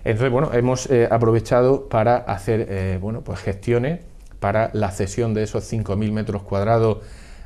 Entonces, bueno, hemos eh, aprovechado para hacer eh, bueno, pues gestiones para la cesión de esos 5.000 metros cuadrados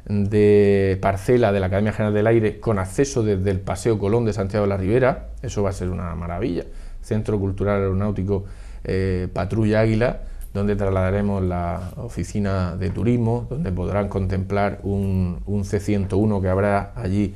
de parcela de la Academia General del Aire con acceso desde el Paseo Colón de Santiago de la Ribera, eso va a ser una maravilla, Centro Cultural Aeronáutico eh, Patrulla Águila, donde trasladaremos la oficina de turismo, donde podrán contemplar un, C101 que habrá allí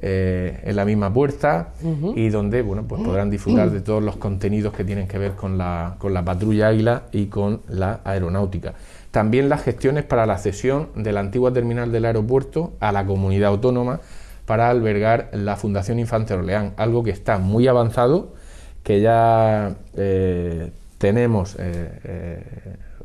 eh, en la misma puerta y donde bueno, pues podrán disfrutar de todos los contenidos que tienen que ver con la, con la patrulla Águila y con la aeronáutica. También las gestiones para la cesión de la antigua terminal del aeropuerto a la comunidad autónoma para albergar la Fundación Infante Orleán, algo que está muy avanzado, que ya eh, tenemos eh, eh,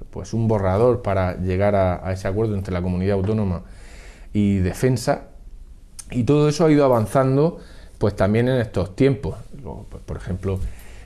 pues un borrador para llegar a, ese acuerdo entre la comunidad autónoma y defensa y todo eso ha ido avanzando pues también en estos tiempos pues, por ejemplo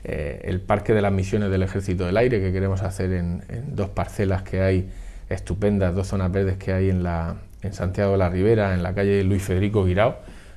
eh, el parque de las misiones del ejército del aire que queremos hacer en, dos parcelas que hay estupendas dos zonas verdes que hay en la en Santiago de la Ribera en la calle Luis Federico Guirao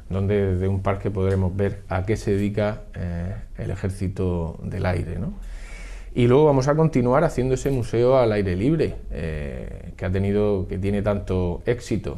donde desde un parque podremos ver a qué se dedica el ejército del aire ¿no? Y luego vamos a continuar haciendo ese museo al aire libre, eh, que ha tenido, que tiene tanto éxito,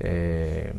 eh,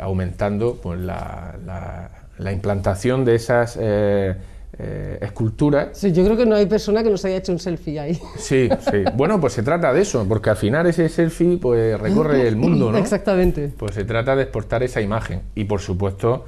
aumentando pues, la, implantación de esas eh, eh, esculturas. Sí, yo creo que no hay persona que nos haya hecho un selfie ahí. Sí, sí. Bueno, pues se trata de eso, porque al final ese selfie pues recorre el mundo, ¿no? Exactamente. Pues se trata de exportar esa imagen y por supuesto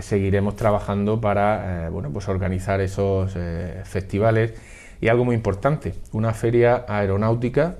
seguiremos trabajando para bueno, pues organizar esos festivales y algo muy importante, una feria aeronáutica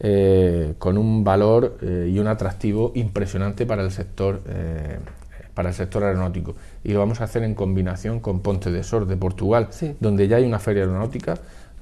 eh, con un valor eh, y un atractivo impresionante para el sector eh, para el sector aeronáutico y lo vamos a hacer en combinación con Ponte de Sor de Portugal, Sí. donde ya hay una feria aeronáutica.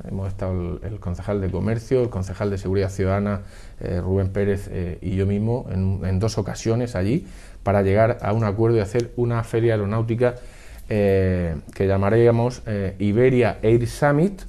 Hemos estado el, el concejal de Comercio, el concejal de Seguridad Ciudadana, eh, Rubén Pérez eh, y yo mismo en, en dos ocasiones allí para llegar a un acuerdo y hacer una feria aeronáutica eh, que llamaríamos Iberia Air Summit.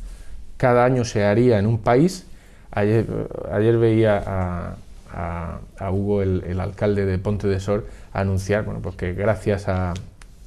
Cada año se haría en un país. Ayer, ayer veía a, Hugo, el, alcalde de Ponte de Sor, anunciar bueno, pues que gracias a,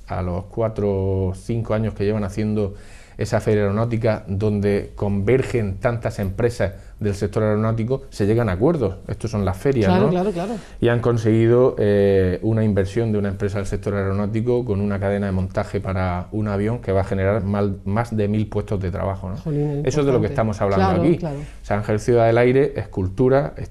a los cuatro o cinco años que llevan haciendo esa feria aeronáutica donde convergen tantas empresas del sector aeronáutico, se llegan a acuerdos. Estos son las ferias, Claro, ¿no? claro, claro. y han conseguido eh, una inversión de una empresa del sector aeronáutico con una cadena de montaje para un avión que va a generar mal- más de mil puestos de trabajo. ¿no? Jolín, Eso es de lo que estamos hablando Claro, aquí. claro. San Ángel Ciudad del Aire es cultura, es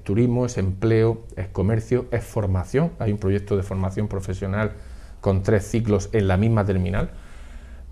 turismo, es empleo, es comercio, es formación. Hay un proyecto de formación profesional con tres ciclos en la misma terminal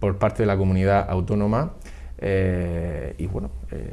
por parte de la comunidad autónoma. eh, y bueno, eh,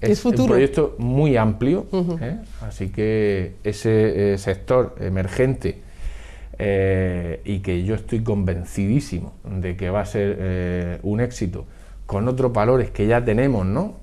Es un futuro. proyecto muy amplio, ¿eh? así que ese eh, sector emergente eh, y que yo estoy convencidísimo de que va a ser un éxito con otros valores que ya tenemos, ¿no?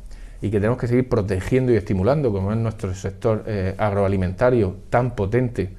Y que tenemos que seguir protegiendo y estimulando, como es nuestro sector agroalimentario tan potente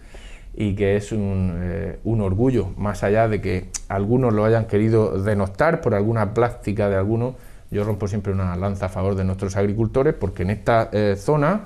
y que es un, un orgullo, más allá de que algunos lo hayan querido denostar por alguna plástica de algunos. Yo rompo siempre una lanza a favor de nuestros agricultores porque en esta eh, zona,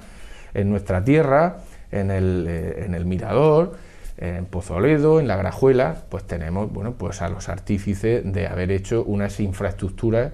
en nuestra tierra, en el, eh, en el Mirador, en Pozoledo, en la Grajuela, pues tenemos bueno, pues a los artífices de haber hecho unas infraestructuras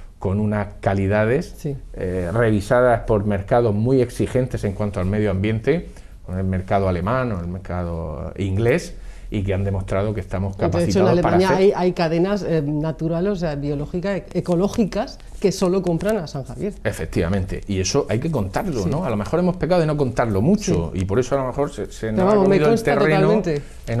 con unas calidades Sí. eh, revisadas por mercados muy exigentes en cuanto al medio ambiente, con el mercado alemán o el mercado inglés, y que han demostrado que estamos De hecho, en capacitados para Alemania hacer... hay, hay cadenas eh, naturales, o sea, biológicas, ecológicas, que solo compran a San Javier. Efectivamente, y eso hay que contarlo, ¿no? A lo mejor hemos pecado de no contarlo mucho y por eso a lo mejor se, se nos ha comido el terreno totalmente. en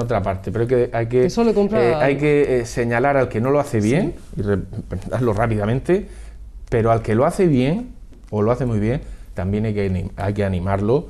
otra parte. Pero hay que, hay que, compra- eh, hay que eh, señalar al que no lo hace bien y recordarlo rápidamente, pero al que lo hace bien o lo hace muy bien, también hay que, hay que animarlo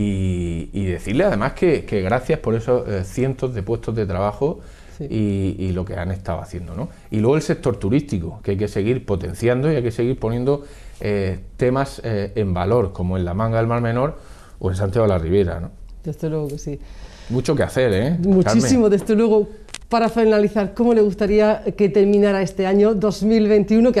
y, y decirle además que, que gracias por esos eh, cientos de puestos de trabajo Sí. y, y lo que han estado haciendo. ¿no? Y luego el sector turístico, que hay que seguir potenciando y hay que seguir poniendo eh, temas eh, en valor, como en la manga del Mar Menor o en Santiago de la Ribera. ¿no? Desde luego que sí. Mucho que hacer, ¿eh? Muchísimo, Carmen? desde luego. Para finalizar, ¿cómo le gustaría que terminara este año 2021 que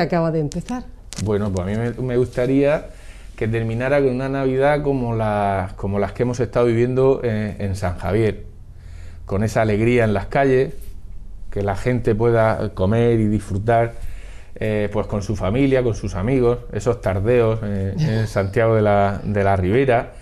acaba de empezar? Bueno, pues a mí me, me gustaría que terminara con una Navidad como las, como las que hemos estado viviendo eh, en San Javier, con esa alegría en las calles, que la gente pueda comer y disfrutar eh, pues con su familia, con sus amigos, esos tardeos eh, en Santiago de la, de la Ribera.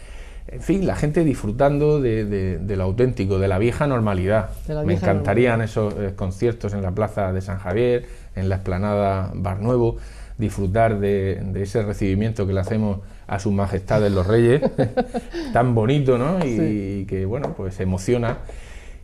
En fin, la gente disfrutando de, de- de lo auténtico, de la vieja normalidad. La Me encantarían esos eh, conciertos en la plaza de San Javier, en la explanada Bar Nuevo, disfrutar de, de ese recibimiento que le hacemos a sus majestades los reyes, tan bonito, ¿no? Y, Sí. que, bueno, pues emociona.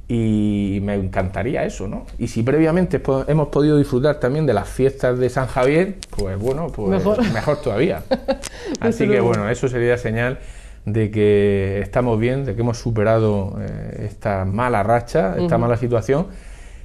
Y me encantaría eso, ¿no? Y si previamente hemos podido disfrutar también de las fiestas de San Javier, pues bueno, pues Mejor. mejor, todavía. Así que bueno, eso sería señal de que estamos bien, de que hemos superado eh, esta mala racha, esta mala situación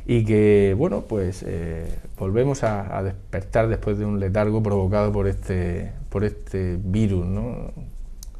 y que, bueno, pues eh, volvemos a, a despertar después de un letargo provocado por este, por este virus, ¿no?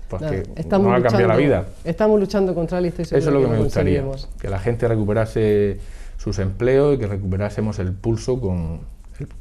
Pues Nada, que nos ha cambiado la vida. Estamos luchando contra él y estoy Eso es lo que me gustaría, que la gente recuperase sus empleos y que recuperásemos el pulso con,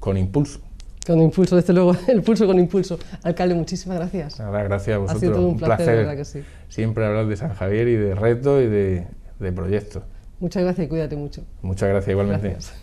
con impulso. Con impulso, desde luego, el pulso con impulso. Alcalde, muchísimas gracias. Nada, gracias a Ha vosotros. sido todo un placer, que sí. siempre hablar de San Javier y de retos y de, de proyectos. Muchas gracias y cuídate mucho. Muchas gracias igualmente. Gracias.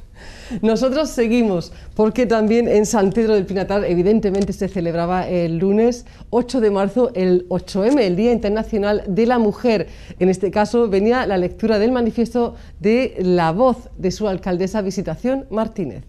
Nosotros seguimos, porque también en San Pedro del Pinatar, evidentemente, se celebraba el lunes 8 de marzo el 8M, el Día Internacional de la Mujer. En este caso venía la lectura del manifiesto de la voz de su alcaldesa Visitación Martínez.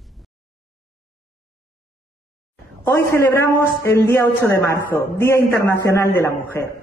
Hoy celebramos el día 8 de marzo, Día Internacional de la Mujer.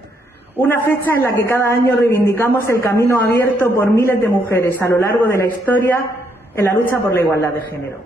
Una fecha en la que cada año reivindicamos el camino abierto por miles de mujeres a lo largo de la historia en la lucha por la igualdad de género.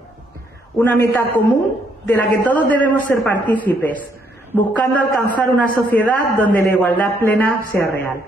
Una meta común de la que todos debemos ser partícipes, buscando alcanzar una sociedad donde la igualdad plena sea real.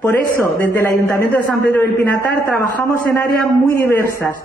Por eso, desde el Ayuntamiento de San Pedro del Pinatar trabajamos en áreas muy diversas,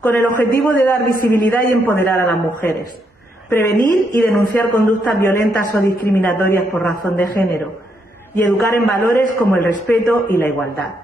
con el objetivo de dar visibilidad y empoderar a las mujeres, prevenir y denunciar conductas violentas o discriminatorias por razón de género, y educar en valores como el respeto y la igualdad.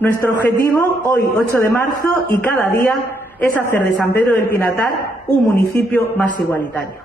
Nuestro objetivo, hoy 8 de marzo y cada día, es hacer de San Pedro del Pinatar un municipio más igualitario.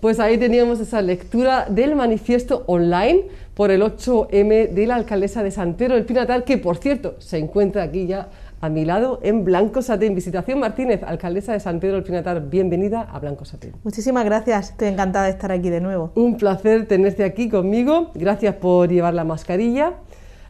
Pues ahí teníamos esa lectura del manifiesto online por el 8M de la alcaldesa de San Pedro del Pinatar, que por cierto se encuentra aquí ya a mi lado en Blanco Satén. Visitación Martínez, alcaldesa de San Pedro del Pinatar, bienvenida a Blanco Satén. Muchísimas gracias, estoy encantada de estar aquí de nuevo. Un placer tenerte aquí conmigo, gracias por llevar la mascarilla.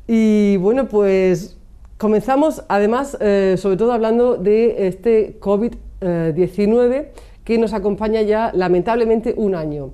Y bueno, pues comenzamos además, eh, sobre todo hablando de este COVID-19 que nos acompaña ya lamentablemente un año.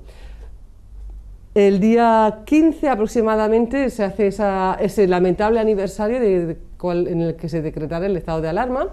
El día 15 aproximadamente se hace ese lamentable aniversario en el que se decretara el estado de alarma,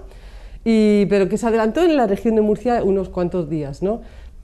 y, pero que se adelantó en la región de Murcia unos cuantos días. ¿no?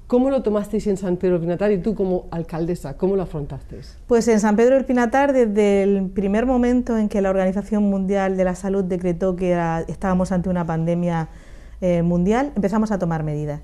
¿Cómo lo tomasteis en San Pedro del Pinatar y tú como alcaldesa, cómo lo afrontasteis? Pues en San Pedro del Pinatar, desde el primer momento en que la Organización Mundial de la Salud decretó que estábamos ante una pandemia eh, mundial, empezamos a tomar medidas.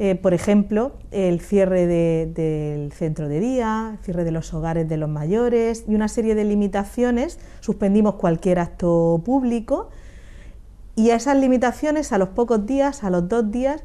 Eh, por ejemplo, el cierre del centro de día, el cierre de los hogares de los mayores y una serie de limitaciones. Suspendimos cualquier acto público y a esas limitaciones, a los pocos días, a los dos días,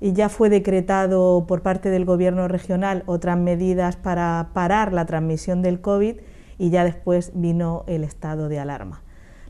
ya fue decretado por parte del Gobierno regional otras medidas para parar la transmisión del COVID y ya después vino el estado de alarma.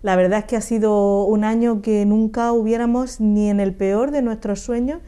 La verdad es que ha sido un año que nunca hubiéramos, ni en el peor de nuestros sueños,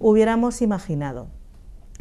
hubiéramos imaginado.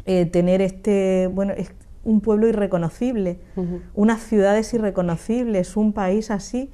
Eh, tener este, bueno, es un pueblo irreconocible, unas ciudades irreconocibles, un país así.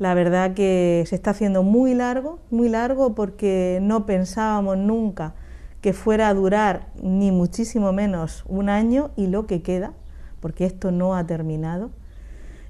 La verdad que se está haciendo muy largo, muy largo porque no pensábamos nunca que fuera a durar ni muchísimo menos un año y lo que queda, porque esto no ha terminado.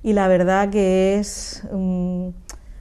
Y la verdad que es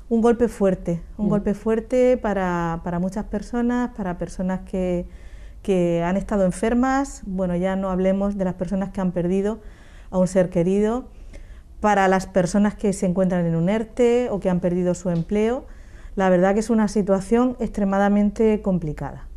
un, golpe fuerte, un golpe fuerte para, para, muchas personas, para personas que, que han estado enfermas, bueno, ya no hablemos de las personas que han perdido a un ser querido, para las personas que se encuentran en un ERTE o que han perdido su empleo. La verdad que es una situación extremadamente complicada.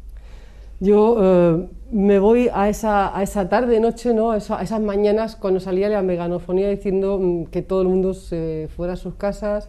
Yo eh, me voy a esa, a esa tarde, noche, ¿no? a, esas mañanas cuando salía la meganofonía diciendo mm, que todo el mundo se fuera a sus casas,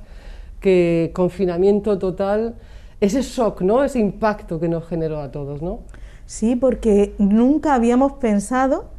que confinamiento total, ese shock, ¿no? ese impacto que nos generó a todos. ¿no? Sí, porque nunca habíamos pensado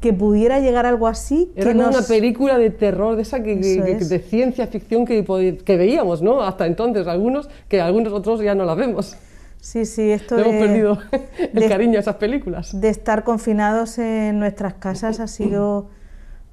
que pudiera llegar algo así. Era una película de terror, de esa que, de ciencia ficción que, que veíamos, ¿no? Hasta entonces, algunos, que algunos otros ya no la vemos. Sí, sí, esto Hemos perdido el cariño a esas películas. De estar confinados en nuestras casas ha sido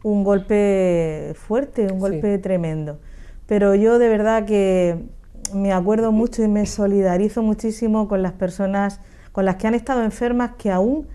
un golpe fuerte, un golpe tremendo. Pero yo de verdad que me acuerdo mucho y me solidarizo muchísimo con las personas con las que han estado enfermas que aún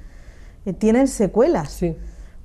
eh, tienen secuelas,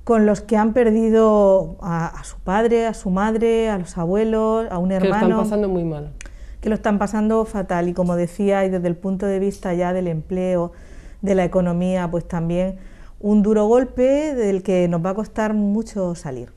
con los que han perdido a, su padre, a su madre, a los abuelos, a un hermano. Que lo están pasando muy mal. Que lo están pasando fatal y como decía, y desde el punto de vista ya del empleo, de la economía, pues también un duro golpe del que nos va a costar mucho salir.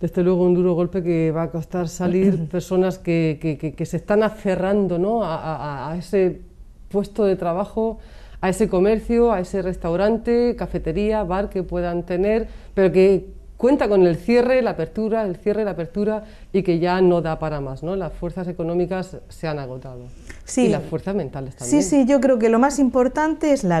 Desde luego un duro golpe que va a costar salir personas que, se están aferrando ¿no? a ese puesto de trabajo a ese comercio, a ese restaurante, cafetería, bar que puedan tener, pero que cuenta con el cierre, la apertura, el cierre, la apertura y que ya no da para más, ¿no? Las fuerzas económicas se han agotado. Sí. Y las fuerzas mentales también. Sí, sí, yo creo que lo más importante es la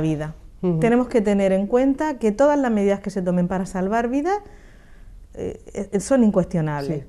vida. Tenemos que tener en cuenta que todas las medidas que se tomen para salvar vidas eh, eh, son incuestionables.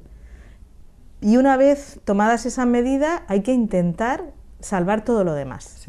Y una vez tomadas esas medidas, hay que intentar salvar todo lo demás.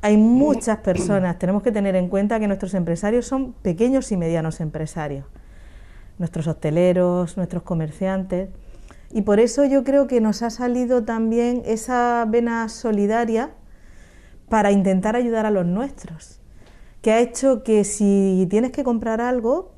Hay muchas personas, tenemos que tener en cuenta que nuestros empresarios son pequeños y medianos empresarios, nuestros hosteleros, nuestros comerciantes, y por eso yo creo que nos ha salido también esa vena solidaria para intentar ayudar a los nuestros, que ha hecho que si tienes que comprar algo,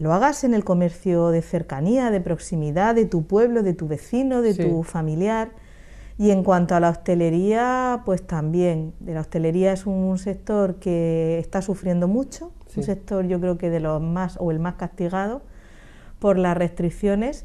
lo hagas en el comercio de cercanía, de proximidad, de tu pueblo, de tu vecino, de tu familiar. Y en cuanto a la hostelería, pues también. La hostelería es un sector que está sufriendo mucho, un sector yo creo que de los más o el más castigado por las restricciones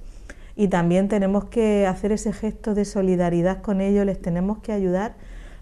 y también tenemos que hacer ese gesto de solidaridad con ellos, les tenemos que ayudar,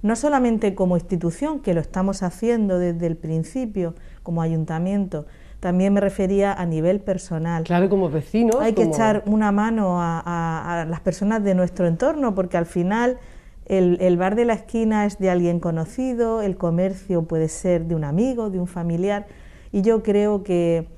no solamente como institución, que lo estamos haciendo desde el principio como ayuntamiento, también me refería a nivel personal. Claro, como vecinos. Hay que echar una mano a, las personas de nuestro entorno, porque al final el, el, bar de la esquina es de alguien conocido, el comercio puede ser de un amigo, de un familiar, y yo creo que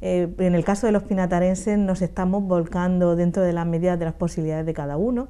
eh, en el caso de los pinatarenses nos estamos volcando dentro de las medidas de las posibilidades de cada uno.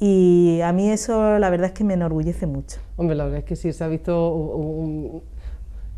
Y a mí eso la verdad es que me enorgullece mucho. Hombre, la verdad es que sí, se ha visto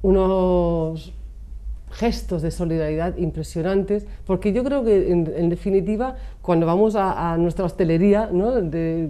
unos gestos de solidaridad impresionantes, porque yo creo que en, definitiva cuando vamos a, nuestra hostelería, ¿no?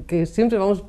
que siempre vamos,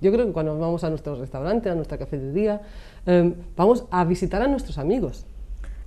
yo creo que cuando vamos a nuestro restaurante, a nuestra cafetería, em, vamos a visitar a nuestros amigos.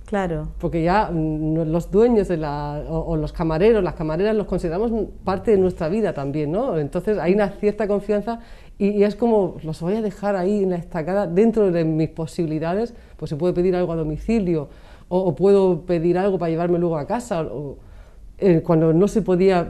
Claro. Porque ya mm, los dueños de la, o, los camareros, las camareras los consideramos parte de nuestra vida también, ¿no? Entonces hay una cierta confianza y, y, es como los voy a dejar ahí en la estacada dentro de mis posibilidades, pues se puede pedir algo a domicilio o, puedo pedir algo para llevarme luego a casa. O, eh, cuando no se podía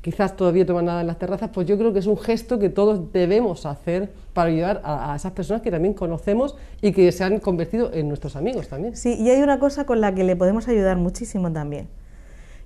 quizás todavía tomar nada en las terrazas, pues yo creo que es un gesto que todos debemos hacer para ayudar a, esas personas que también conocemos y que se han convertido en nuestros amigos también. Sí, y hay una cosa con la que le podemos ayudar muchísimo también.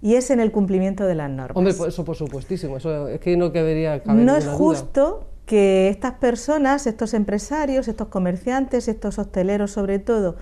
Y es en el cumplimiento de las normas. Hombre, pues eso por supuestísimo, eso es que no debería caber No es justo que estas personas, estos empresarios, estos comerciantes, estos hosteleros sobre todo,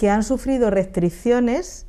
que han sufrido restricciones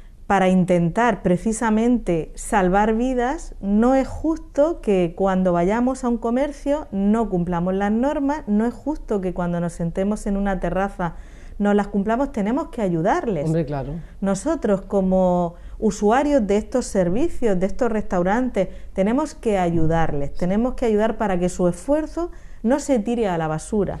para intentar precisamente salvar vidas, no es justo que cuando vayamos a un comercio no cumplamos las normas, no es justo que cuando nos sentemos en una terraza no las cumplamos, tenemos que ayudarles. Hombre, claro. Nosotros como usuarios de estos servicios, de estos restaurantes, tenemos que ayudarles, tenemos que ayudar para que su esfuerzo no se tire a la basura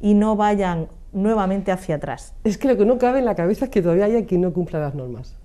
y no vayan nuevamente hacia atrás. Es que lo que no cabe en la cabeza es que todavía haya quien no cumpla las normas.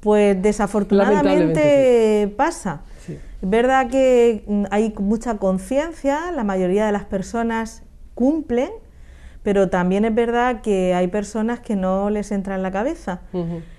Pues desafortunadamente pasa. Es verdad que mm, hay mucha conciencia, la mayoría de las personas cumplen, pero también es verdad que hay personas que no les entra en la cabeza.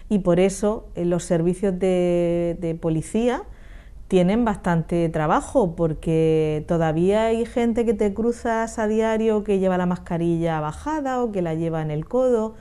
Y por eso en los servicios de, de policía tienen bastante trabajo porque todavía hay gente que te cruzas a diario que lleva la mascarilla bajada o que la lleva en el codo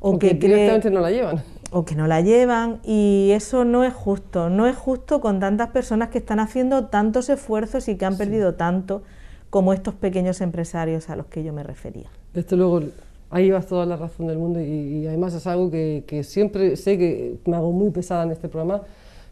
o, que, directamente no la llevan. o que no la llevan y eso no es justo, no es justo con tantas personas que están haciendo tantos esfuerzos y que han perdido tanto como estos pequeños empresarios a los que yo me refería. Desde luego, ahí vas toda la razón del mundo y, además es algo que, que, siempre sé que me hago muy pesada en este programa,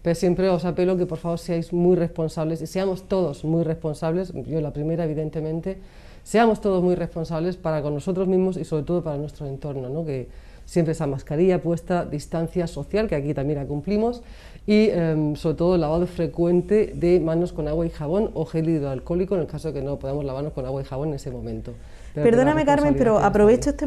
pero siempre os apelo que por favor seáis muy responsables y seamos todos muy responsables, yo la primera evidentemente, seamos todos muy responsables para con nosotros mismos y sobre todo para nuestro entorno, ¿no? que siempre esa mascarilla puesta, distancia social, que aquí también la cumplimos, y em, sobre todo lavado frecuente de manos con agua y jabón o gel hidroalcohólico en el caso de que no podamos lavarnos con agua y jabón en ese momento. Perdóname Carmen, pero aprovecho este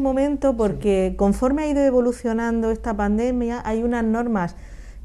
momento porque conforme ha ido evolucionando esta pandemia hay unas normas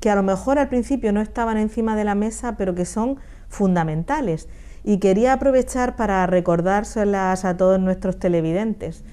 que a lo mejor al principio no estaban encima de la mesa, pero que son fundamentales. Y quería aprovechar para recordárselas a todos nuestros televidentes.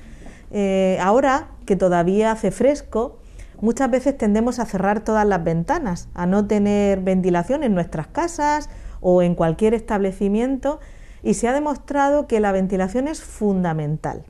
Eh, ahora que todavía hace fresco, muchas veces tendemos a cerrar todas las ventanas, a no tener ventilación en nuestras casas o en cualquier establecimiento y se ha demostrado que la ventilación es fundamental.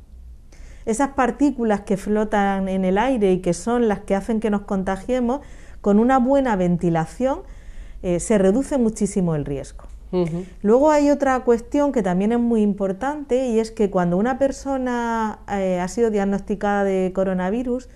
Esas partículas que flotan en el aire y que son las que hacen que nos contagiemos con una buena ventilación eh, se reduce muchísimo el riesgo. Luego hay otra cuestión que también es muy importante y es que cuando una persona eh, ha sido diagnosticada de coronavirus,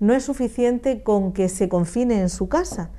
no es suficiente con que se confine en su casa.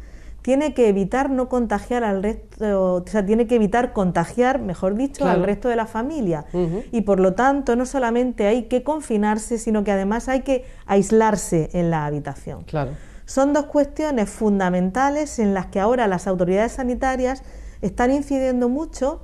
Tiene que evitar no contagiar al resto, o sea, tiene que evitar contagiar, mejor dicho, al resto de la familia. Y por lo tanto, no solamente hay que confinarse, sino que además hay que aislarse en la habitación. Claro. Son dos cuestiones fundamentales en las que ahora las autoridades sanitarias están incidiendo mucho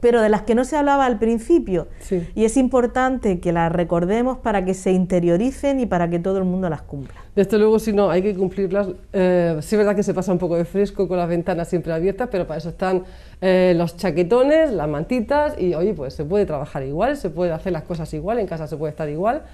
pero de las que no se hablaba al principio. Sí. Y es importante que las recordemos para que se interioricen y para que todo el mundo las cumpla. Desde luego, si no, hay que cumplirlas. Eh, sí es verdad que se pasa un poco de fresco con las ventanas siempre abiertas, pero para eso están eh, los chaquetones, las mantitas y, oye, pues se puede trabajar igual, se puede hacer las cosas igual, en casa se puede estar igual,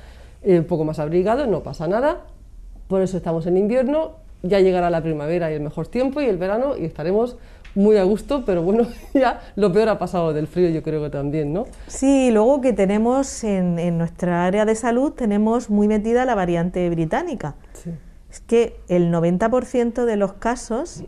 eh, un poco más abrigado, no pasa nada. Por eso estamos en invierno, ya llegará la primavera y el mejor tiempo y el verano y estaremos muy a gusto, pero bueno, ya lo peor ha pasado del frío, yo creo que también, ¿no? Sí, luego que tenemos en, en nuestra área de salud, tenemos muy metida la variante británica. Sí. Es que el 90% de los casos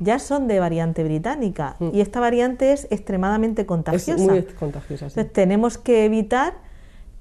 ya son de variante británica Mm. y esta variante es extremadamente Es contagiosa. muy contagiosa, sí. Entonces tenemos que evitar,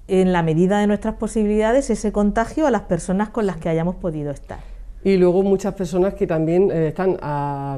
en la medida de nuestras posibilidades, ese contagio a las personas con las que hayamos podido estar. Y luego muchas personas que también eh, están ah,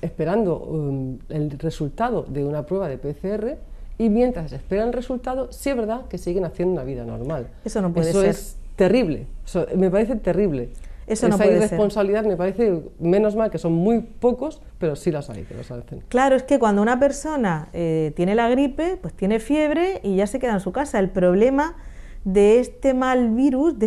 esperando um, el resultado de una prueba de PCR y mientras esperan el resultado, sí es verdad que siguen haciendo una vida normal. Eso no puede Eso ser. es terrible, Eso me parece terrible. Eso no Esa puede ser. irresponsabilidad me parece, menos mal que son muy pocos, pero sí las hay, que los hacen. Claro, es que cuando una persona eh, tiene la gripe, pues tiene fiebre y ya se queda en su casa. El problema de este mal virus, de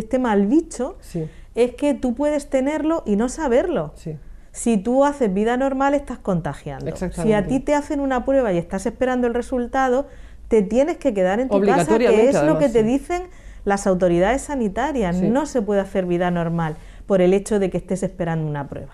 este mal bicho, Sí, es que tú puedes tenerlo y no saberlo. sí. Si tú haces vida normal, estás contagiando. Si a ti te hacen una prueba y estás esperando el resultado, te tienes que quedar en tu casa, que es lo que te dicen las autoridades sanitarias. No se puede hacer vida normal por el hecho de que estés esperando una prueba.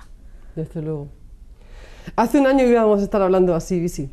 Desde luego. Hace un año íbamos a estar hablando así, Visi.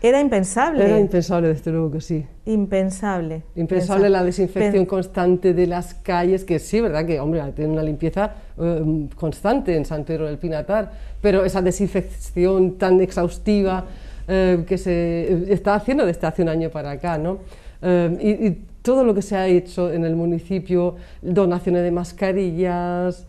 Era impensable. Era impensable, desde luego que sí. impensable. Impensable la desinfección pen- constante de las calles, que sí, ¿verdad? Que, hombre, tiene una limpieza eh, constante en San Pedro del Pinatar, pero esa desinfección tan exhaustiva eh, que se eh, está haciendo desde hace un año para acá, ¿no? Eh, y, y todo lo que se ha hecho en el municipio, donaciones de mascarillas,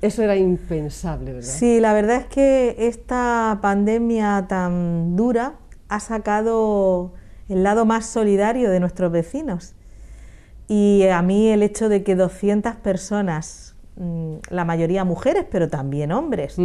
eso era impensable, ¿verdad? Sí, la verdad es que esta pandemia tan dura ha sacado el lado más solidario de nuestros vecinos. Y a mí el hecho de que 200 personas, mm, la mayoría mujeres, pero también hombres,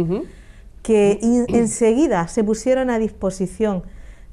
que enseguida se pusieron a disposición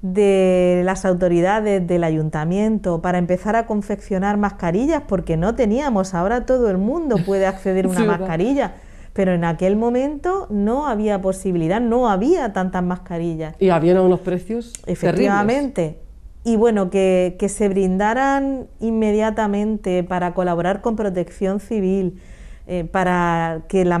de las autoridades del ayuntamiento para empezar a confeccionar mascarillas, porque no teníamos, ahora todo el mundo puede acceder a una mascarilla, pero en aquel momento no había posibilidad, no había tantas mascarillas. Y habían unos precios terribles. Efectivamente. Y bueno, que, que se brindaran inmediatamente para colaborar con Protección Civil, eh, para que las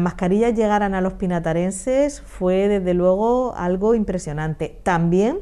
mascarillas llegaran a los pinatarenses, fue desde luego algo impresionante. También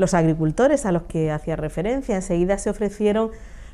los agricultores a los que hacía referencia enseguida se ofrecieron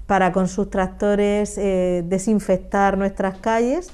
para con sus tractores eh, desinfectar nuestras calles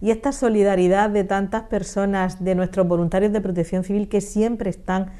y esta solidaridad de tantas personas, de nuestros voluntarios de protección civil que siempre están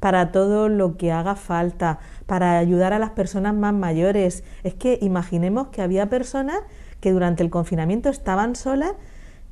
para todo lo que haga falta, para ayudar a las personas más mayores. Es que imaginemos que había personas que durante el confinamiento estaban solas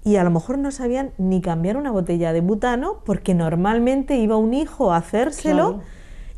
y a lo mejor no sabían ni cambiar una botella de butano porque normalmente iba un hijo a hacérselo.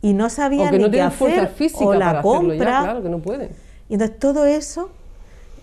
Y no sabían ni no qué hacer física o la compra. ya, claro que no pueden. Y entonces todo eso,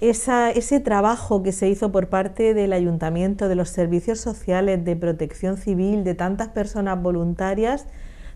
esa- ese trabajo que se hizo por parte del ayuntamiento, de los servicios sociales, de protección civil, de tantas personas voluntarias,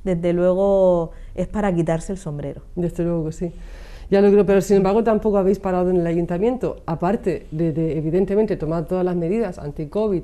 desde luego es para quitarse el sombrero. Desde luego que sí. Ya lo creo, pero sin embargo tampoco habéis parado en el ayuntamiento, aparte de, de, evidentemente tomar todas las medidas anti-COVID,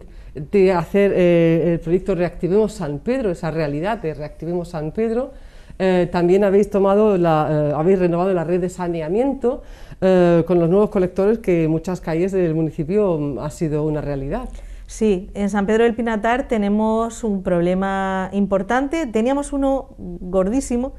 de hacer eh, el proyecto Reactivemos San Pedro, esa realidad de Reactivemos San Pedro, eh, también habéis tomado la, eh, habéis renovado la red de saneamiento eh, con los nuevos colectores que en muchas calles del municipio mm, ha sido una realidad. Sí, en San Pedro del Pinatar tenemos un problema importante. Teníamos uno gordísimo,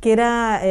que era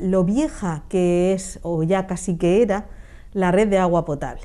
lo vieja que es, o ya casi que era, la red de agua potable.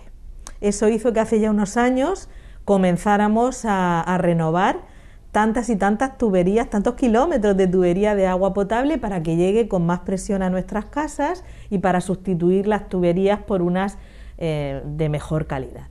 Eso hizo que hace ya unos años comenzáramos a, a renovar tantas y tantas tuberías, tantos kilómetros de tubería de agua potable para que llegue con más presión a nuestras casas y para sustituir las tuberías por unas eh, de mejor calidad.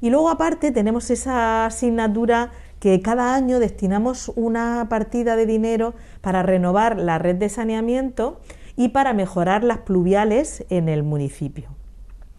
Y luego aparte tenemos esa asignatura que cada año destinamos una partida de dinero para renovar la red de saneamiento y para mejorar las pluviales en el municipio.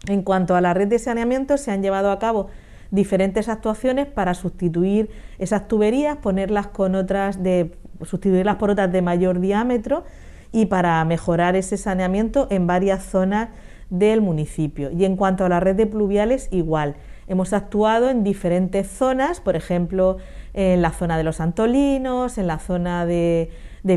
En cuanto a la red de saneamiento, se han llevado a cabo diferentes actuaciones para sustituir esas tuberías, ponerlas con otras de sustituirlas por otras de mayor diámetro y para mejorar ese saneamiento en varias zonas del municipio. Y en cuanto a la red de pluviales, igual. Hemos actuado en diferentes zonas, por ejemplo, en la zona de los Antolinos, en la zona de, de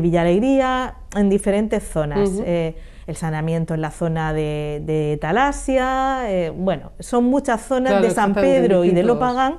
Villa Alegría, en diferentes zonas. Eh, el saneamiento en la zona de, Talasia, eh, bueno, son muchas zonas de San Pedro y de Lopagán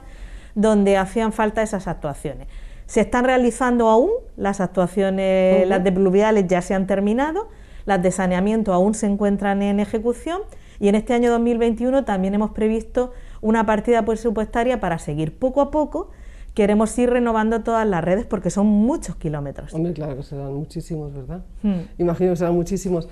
donde hacían falta esas actuaciones. Se están realizando aún las actuaciones, las de pluviales ya se han terminado, las de saneamiento aún se encuentran en ejecución y en este año 2021 también hemos previsto una partida presupuestaria para seguir poco a poco. Queremos ir renovando todas las redes porque son muchos kilómetros. Hombre, claro que serán muchísimos, ¿verdad? Hmm. Imagino que serán muchísimos.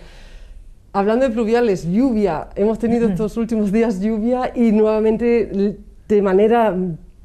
Hablando de pluviales, lluvia. Hemos tenido estos últimos días lluvia y nuevamente de manera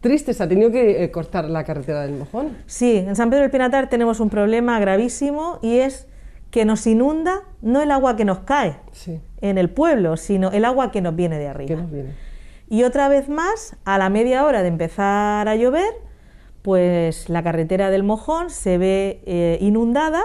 triste, se ha tenido que eh, cortar la carretera del Mojón. Sí, en San Pedro del Pinatar tenemos un problema gravísimo y es que nos inunda no el agua que nos cae en el pueblo, sino el agua que nos viene de arriba. Y otra vez más, a la media hora de empezar a llover, pues la carretera del Mojón se ve eh, inundada,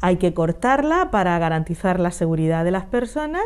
hay que cortarla para garantizar la seguridad de las personas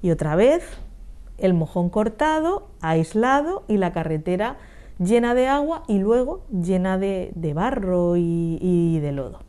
y otra vez el mojón cortado, aislado y la carretera llena de agua y luego llena de, barro y, de lodo.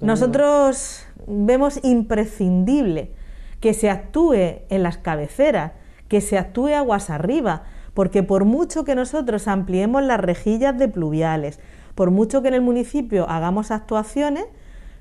Nosotros vemos imprescindible que se actúe en las cabeceras, que se actúe aguas arriba, porque por mucho que nosotros ampliemos las rejillas de pluviales, por mucho que en el municipio hagamos actuaciones,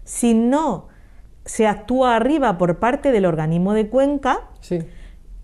si no se actúa arriba por parte del organismo de cuenca,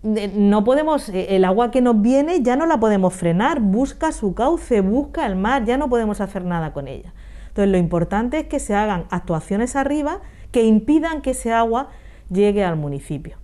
no podemos, eh, el agua que nos viene ya no la podemos frenar, busca su cauce, busca el mar, ya no podemos hacer nada con ella. Entonces lo importante es que se hagan actuaciones arriba que impidan que ese agua llegue al municipio.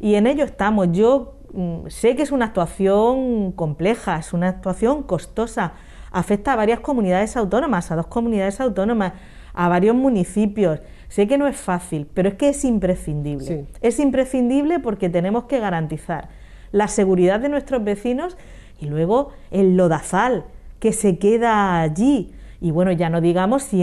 Y en ello estamos. Yo mm, sé que es una actuación compleja, es una actuación costosa, afecta a varias comunidades autónomas, a dos comunidades autónomas, a varios municipios. Sé que no es fácil, pero es que es imprescindible. Es imprescindible porque tenemos que garantizar la seguridad de nuestros vecinos y luego el lodazal que se queda allí. Y bueno, ya no digamos si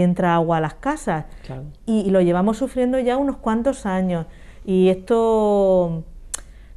entra agua a las casas. Y, lo llevamos sufriendo ya unos cuantos años. Y esto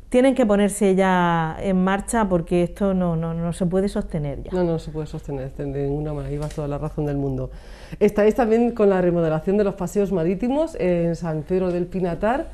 tienen que ponerse ya en marcha porque esto no, no, no se puede sostener ya. No, no se puede sostener de ninguna manera, y toda la razón del mundo. Estáis también con la remodelación de los paseos marítimos en San Pedro del Pinatar,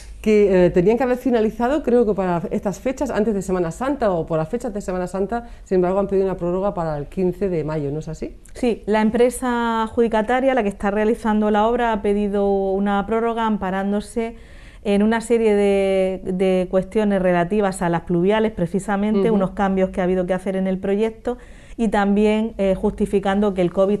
que eh, tenían que haber finalizado, creo que para estas fechas, antes de Semana Santa o por las fechas de Semana Santa, sin embargo han pedido una prórroga para el 15 de mayo, ¿no es así? Sí, la empresa adjudicataria, la que está realizando la obra, ha pedido una prórroga amparándose en una serie de, cuestiones relativas a las pluviales, precisamente, unos cambios que ha habido que hacer en el proyecto y también eh, justificando que el COVID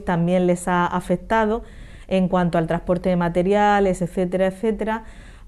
también les ha afectado en cuanto al transporte de materiales, etcétera, etcétera.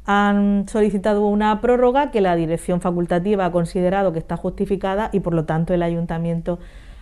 Han solicitado una prórroga que la dirección facultativa ha considerado que está justificada y por lo tanto el ayuntamiento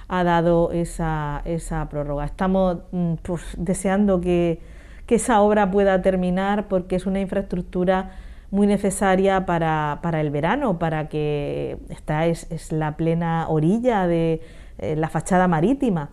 ha dado esa, esa prórroga. Estamos mm, pues, deseando que, que, esa obra pueda terminar porque es una infraestructura muy necesaria para, para el verano, para que esta es, es la plena orilla de, eh, la fachada marítima.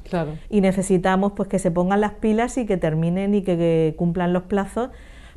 Y necesitamos pues que se pongan las pilas y que terminen y que, cumplan los plazos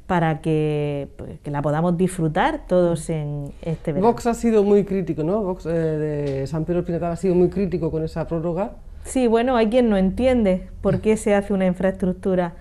para que, pues, que, la podamos disfrutar todos en este verano. Vox ha sido muy crítico, ¿no? Vox eh, de San Pedro Pinatar ha sido muy crítico con esa prórroga. Sí, bueno, hay quien no entiende por qué se hace una infraestructura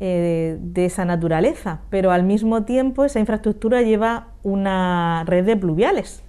eh, de esa naturaleza, pero al mismo tiempo esa infraestructura lleva una red de pluviales,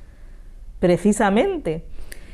precisamente.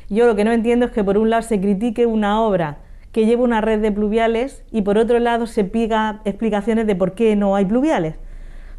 Yo lo que no entiendo es que por un lado se critique una obra que lleva una red de pluviales y por otro lado se pida explicaciones de por qué no hay pluviales.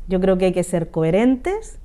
Yo creo que hay que ser coherentes,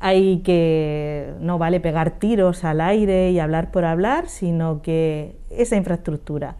hay que no vale pegar tiros al aire y hablar por hablar, sino que esa infraestructura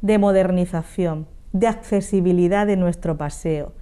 de modernización, de accesibilidad de nuestro paseo,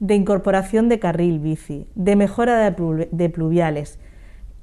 de incorporación de carril bici, de mejora de pluviales,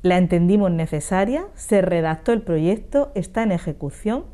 la entendimos necesaria, se redactó el proyecto, está en ejecución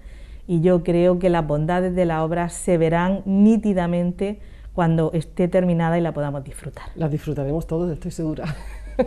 y yo creo que las bondades de la obra se verán nítidamente cuando esté terminada y la podamos disfrutar. La disfrutaremos todos, estoy segura.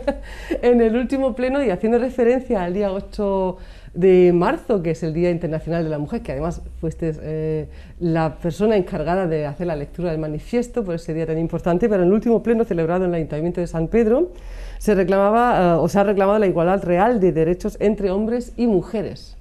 en el último pleno y haciendo referencia al día 8 de marzo, que es el Día Internacional de la Mujer, que además fuiste eh, la persona encargada de hacer la lectura del manifiesto por ese día tan importante, pero en el último pleno celebrado en el Ayuntamiento de San Pedro se reclamaba eh, o se ha reclamado la igualdad real de derechos entre hombres y mujeres.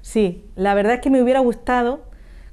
Sí, la verdad es que me hubiera gustado,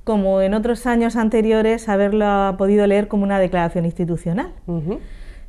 como en otros años anteriores, haberlo podido leer como una declaración institucional.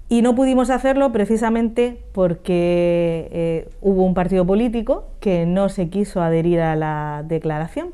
Y no pudimos hacerlo precisamente porque eh, hubo un partido político que no se quiso adherir a la declaración.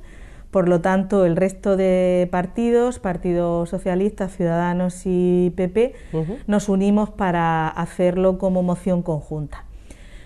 Por lo tanto, el resto de partidos, Partido Socialista, Ciudadanos y PP, nos unimos para hacerlo como moción conjunta.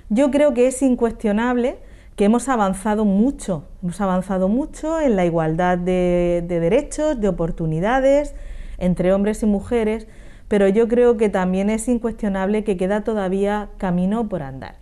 Yo creo que es incuestionable que hemos avanzado mucho, hemos avanzado mucho en la igualdad de derechos, de oportunidades entre hombres y mujeres, pero yo creo que también es incuestionable que queda todavía camino por andar.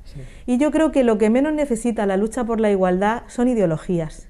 Y yo creo que lo que menos necesita la lucha por la igualdad son ideologías.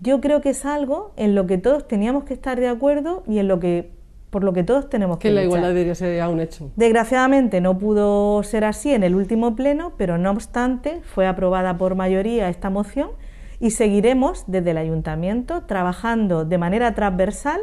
Yo creo que es algo en lo que todos teníamos que estar de acuerdo y en lo que por lo que todos tenemos que Que la igualdad debería ser ya un hecho. Desgraciadamente no pudo ser así en el último pleno, pero no obstante fue aprobada por mayoría esta moción y seguiremos desde el ayuntamiento trabajando de manera transversal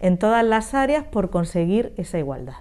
en todas las áreas por conseguir esa igualdad.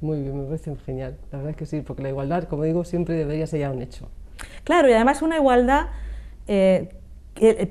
Muy bien, me parece genial. La verdad es que sí, porque la igualdad, como digo, siempre debería ser ya un hecho. Claro, y además una igualdad eh,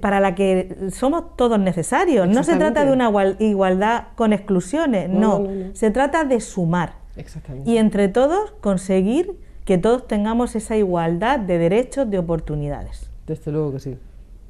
para la que somos todos necesarios. No se trata de una igualdad con exclusiones, no, se trata de sumar. Exactamente. Y entre todos conseguir que todos tengamos esa igualdad de derechos, de oportunidades. Desde luego que sí,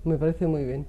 me parece muy bien.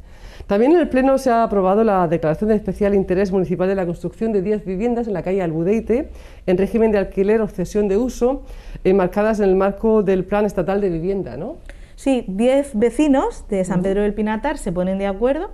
También en el Pleno se ha aprobado la declaración de especial interés municipal de la construcción de 10 viviendas en la calle Albudeite en régimen de alquiler o cesión de uso, enmarcadas en el marco del Plan Estatal de Vivienda, ¿no? Sí, 10 vecinos de San Pedro del Pinatar se ponen de acuerdo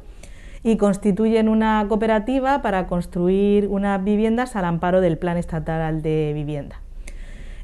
y constituyen una cooperativa para construir unas viviendas al amparo del Plan Estatal de Vivienda.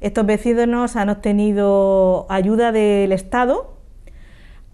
Estos vecinos han obtenido ayuda del Estado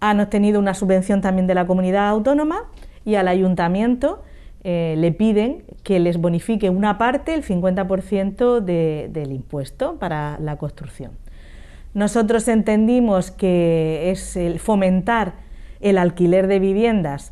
han obtenido una subvención también de la comunidad autónoma y al ayuntamiento eh, le piden que les bonifique una parte, el 50% del impuesto para la construcción. Nosotros entendimos que es el fomentar el alquiler de viviendas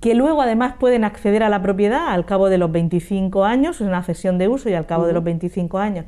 que luego además pueden acceder a la propiedad al cabo de los 25 años, es una cesión de uso y al cabo de los 25 años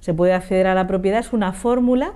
se puede acceder a la propiedad, es una fórmula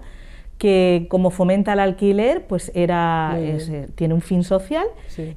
que como fomenta el alquiler, pues era, eh, tiene un fin social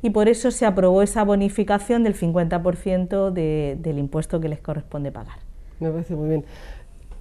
y por eso se aprobó esa bonificación del 50% del impuesto que les corresponde pagar. Me parece muy bien.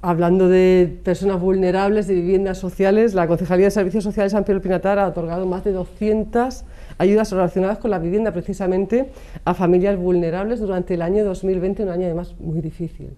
Hablando de personas vulnerables, de viviendas sociales, la Concejalía de Servicios Sociales San Pedro Pinatar ha otorgado más de 200 ayudas relacionadas con la vivienda precisamente a familias vulnerables durante el año 2020, un año además muy difícil.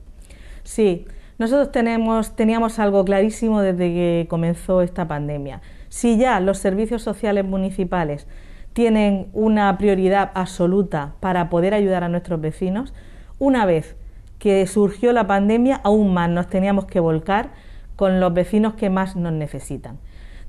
Sí, nosotros teníamos algo clarísimo desde que comenzó esta pandemia. Si ya los servicios sociales municipales tienen una prioridad absoluta para poder ayudar a nuestros vecinos, una vez que surgió la pandemia, aún más nos teníamos que volcar con los vecinos que más nos necesitan.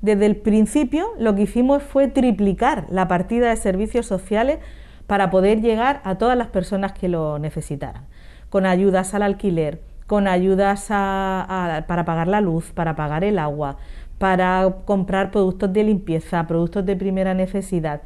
Desde el principio lo que hicimos fue triplicar la partida de servicios sociales para poder llegar a todas las personas que lo necesitaran, con ayudas al alquiler, con ayudas para pagar la luz, para pagar el agua, para comprar productos de limpieza, productos de primera necesidad.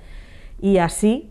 Y así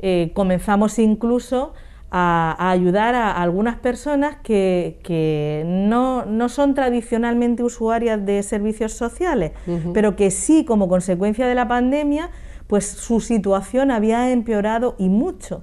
eh, comenzamos incluso a, ayudar a, algunas personas que, no, son tradicionalmente usuarias de servicios sociales, pero que sí, como consecuencia de la pandemia, pues su situación había empeorado y mucho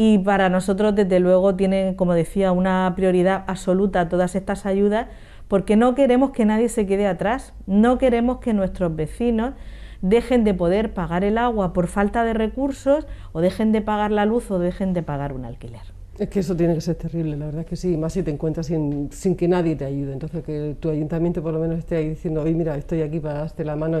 y para nosotros desde luego tienen, como decía, una prioridad absoluta todas estas ayudas porque no queremos que nadie se quede atrás, no queremos que nuestros vecinos dejen de poder pagar el agua por falta de recursos o dejen de pagar la luz o dejen de pagar un alquiler. Es que eso tiene que ser terrible, la verdad es que sí, más si te encuentras sin, sin, que nadie te ayude. Entonces, que tu ayuntamiento por lo menos esté ahí diciendo, oye, mira, estoy aquí para darte la mano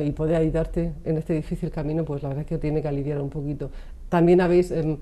y poder ayudarte en este difícil camino, pues la verdad es que tiene que aliviar un poquito. También habéis em,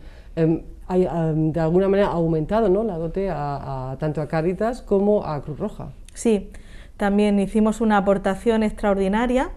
hay, em, de alguna manera aumentado ¿no? la dote a, tanto a Cáritas como a Cruz Roja. Sí, también hicimos una aportación extraordinaria,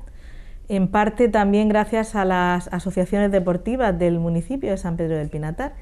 en parte también gracias a las asociaciones deportivas del municipio de San Pedro del Pinatar.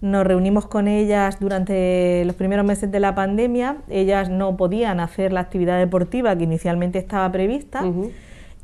Nos reunimos con ellas durante los primeros meses de la pandemia. Ellas no podían hacer la actividad deportiva que inicialmente estaba prevista.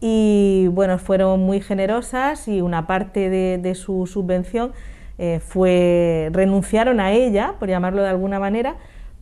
Y bueno, fueron muy generosas y una parte de, su subvención eh, fue renunciaron a ella, por llamarlo de alguna manera,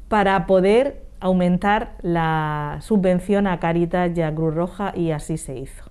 para poder aumentar la subvención a Caritas y a Cruz Roja y así se hizo.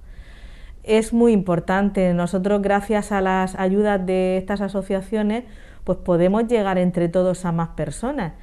Es muy importante. Nosotros, gracias a las ayudas de estas asociaciones, pues podemos llegar entre todos a más personas.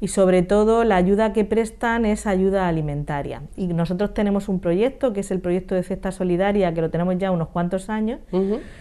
Y sobre todo la ayuda que prestan es ayuda alimentaria. Y nosotros tenemos un proyecto, que es el proyecto de cesta solidaria, que lo tenemos ya unos cuantos años,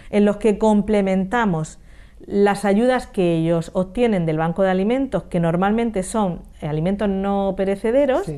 en los que complementamos las ayudas que ellos obtienen del banco de alimentos, que normalmente son alimentos no perecederos,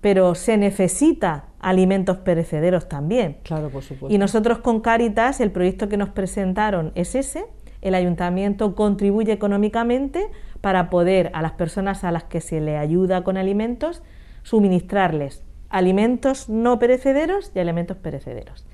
pero se necesita alimentos perecederos también. Claro, por supuesto. Y nosotros con Caritas, el proyecto que nos presentaron es ese, el ayuntamiento contribuye económicamente para poder a las personas a las que se le ayuda con alimentos suministrarles alimentos no perecederos y alimentos perecederos.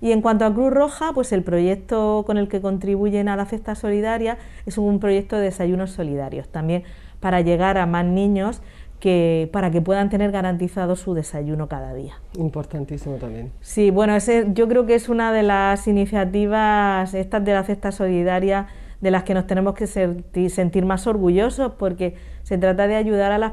Y en cuanto a Cruz Roja, pues el proyecto con el que contribuyen a la cesta solidaria es un proyecto de desayunos solidarios, también para llegar a más niños que para que puedan tener garantizado su desayuno cada día. Importantísimo también. Sí, bueno, ese, yo creo que es una de las iniciativas estas de la cesta solidaria de las que nos tenemos que sentir más orgullosos porque se trata de ayudar a las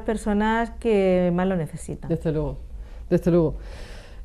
personas que más lo necesitan. Desde luego, desde luego.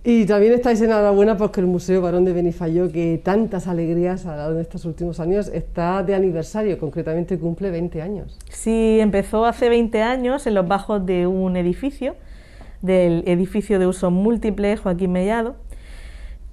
Y también estáis enhorabuena porque el Museo Barón de Benifayó, que tantas alegrías ha dado en estos últimos años, está de aniversario, concretamente cumple 20 años. Sí, empezó hace 20 años en los bajos de un edificio, del edificio de uso múltiple Joaquín Mellado,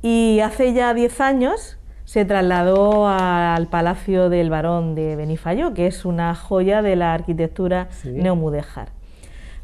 y hace ya 10 años se trasladó al Palacio del Barón de Benifayó, que es una joya de la arquitectura neomudéjar.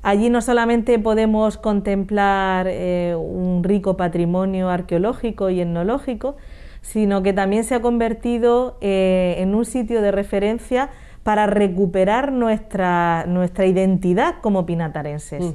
Allí no solamente podemos contemplar eh, un rico patrimonio arqueológico y etnológico, sino que también se ha convertido eh, en un sitio de referencia para recuperar nuestra, nuestra identidad como pinatarenses.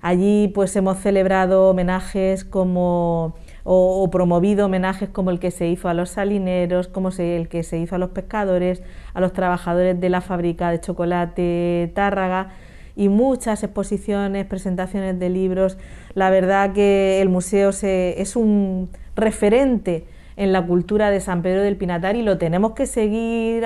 Allí pues hemos celebrado homenajes como o, promovido homenajes como el que se hizo a los salineros, como el que se hizo a los pescadores, a los trabajadores de la fábrica de chocolate Tárraga y muchas exposiciones, presentaciones de libros. La verdad que el museo es un referente en la cultura de San Pedro del Pinatar y lo tenemos que seguir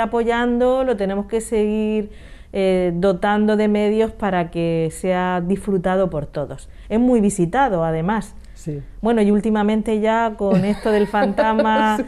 apoyando, lo tenemos que seguir eh, dotando de medios para que sea disfrutado por todos. Es muy visitado además. Sí. Bueno, y últimamente ya con esto del fantasma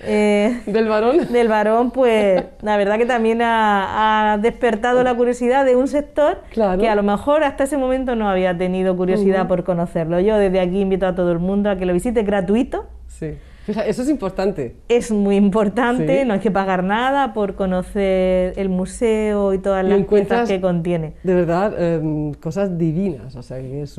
Eh, ¿Del varón? Del varón, pues la verdad que también ha, despertado la curiosidad de un sector que a lo mejor hasta ese momento no había tenido curiosidad por conocerlo. Yo desde aquí invito a todo el mundo a que lo visite gratuito. Sí eso es importante. Es muy importante, no hay que pagar nada por conocer el museo y todas las cosas que contiene. De verdad, em, cosas divinas. O sea, que es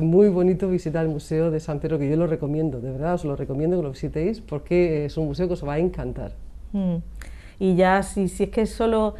muy bonito visitar el Museo de San Pedro, que yo lo recomiendo, de verdad, os lo recomiendo que lo visitéis porque es un museo que os va a encantar. Mm. Y ya, si, si es que es solo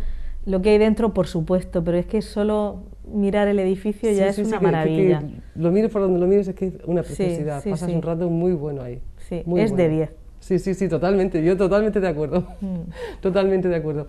lo que hay dentro, por supuesto, pero es que solo mirar el edificio ya es una maravilla. lo mires por donde lo mires, es que es una preciosidad. Pasas un rato muy bueno ahí. Sí, es de 10. Sí, sí, sí, totalmente. Yo totalmente de acuerdo. Mm. totalmente de acuerdo.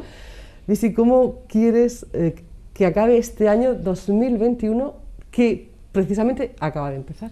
¿cómo quieres eh, que acabe este año 2021 que precisamente acaba de empezar?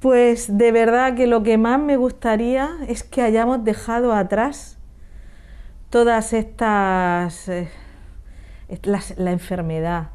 Pues de verdad que lo que más me gustaría es que hayamos dejado atrás todas estas... Eh, la enfermedad,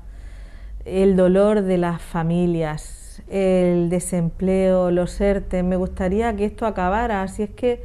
el dolor de las familias, el desempleo, los ERTE. Me gustaría que esto acabara. Así es que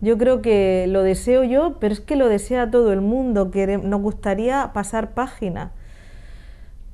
yo creo que lo deseo yo, pero es que lo desea todo el mundo. Que nos gustaría pasar página.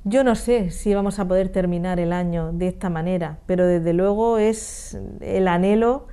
Yo no sé si vamos a poder terminar el año de esta manera, pero desde luego es el anhelo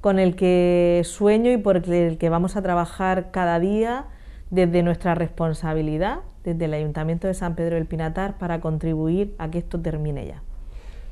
con el que sueño y por el que vamos a trabajar cada día desde nuestra responsabilidad, desde el Ayuntamiento de San Pedro del Pinatar, para contribuir a que esto termine ya.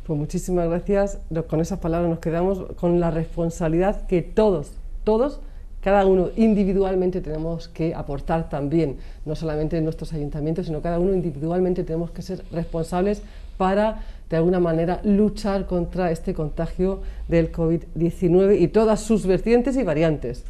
Pues muchísimas gracias. Con esas palabras nos quedamos con la responsabilidad que todos, todos, cada uno individualmente tenemos que aportar también, no solamente en nuestros ayuntamientos, sino cada uno individualmente tenemos que ser responsables para de alguna manera luchar contra este contagio del COVID-19 y todas sus vertientes y variantes.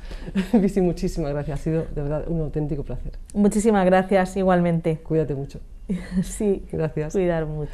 Muchísimas gracias, ha sido de verdad un auténtico placer. Muchísimas gracias, igualmente. Cuídate mucho. sí, gracias. Cuidar mucho.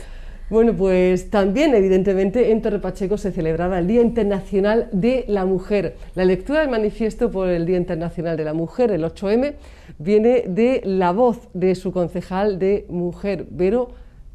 Bueno, pues también evidentemente en Torre Pacheco se celebraba el Día Internacional de la Mujer. La lectura del manifiesto por el Día Internacional de la Mujer, el 8M, viene de la voz de su concejal de mujer, Vero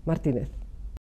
Martínez.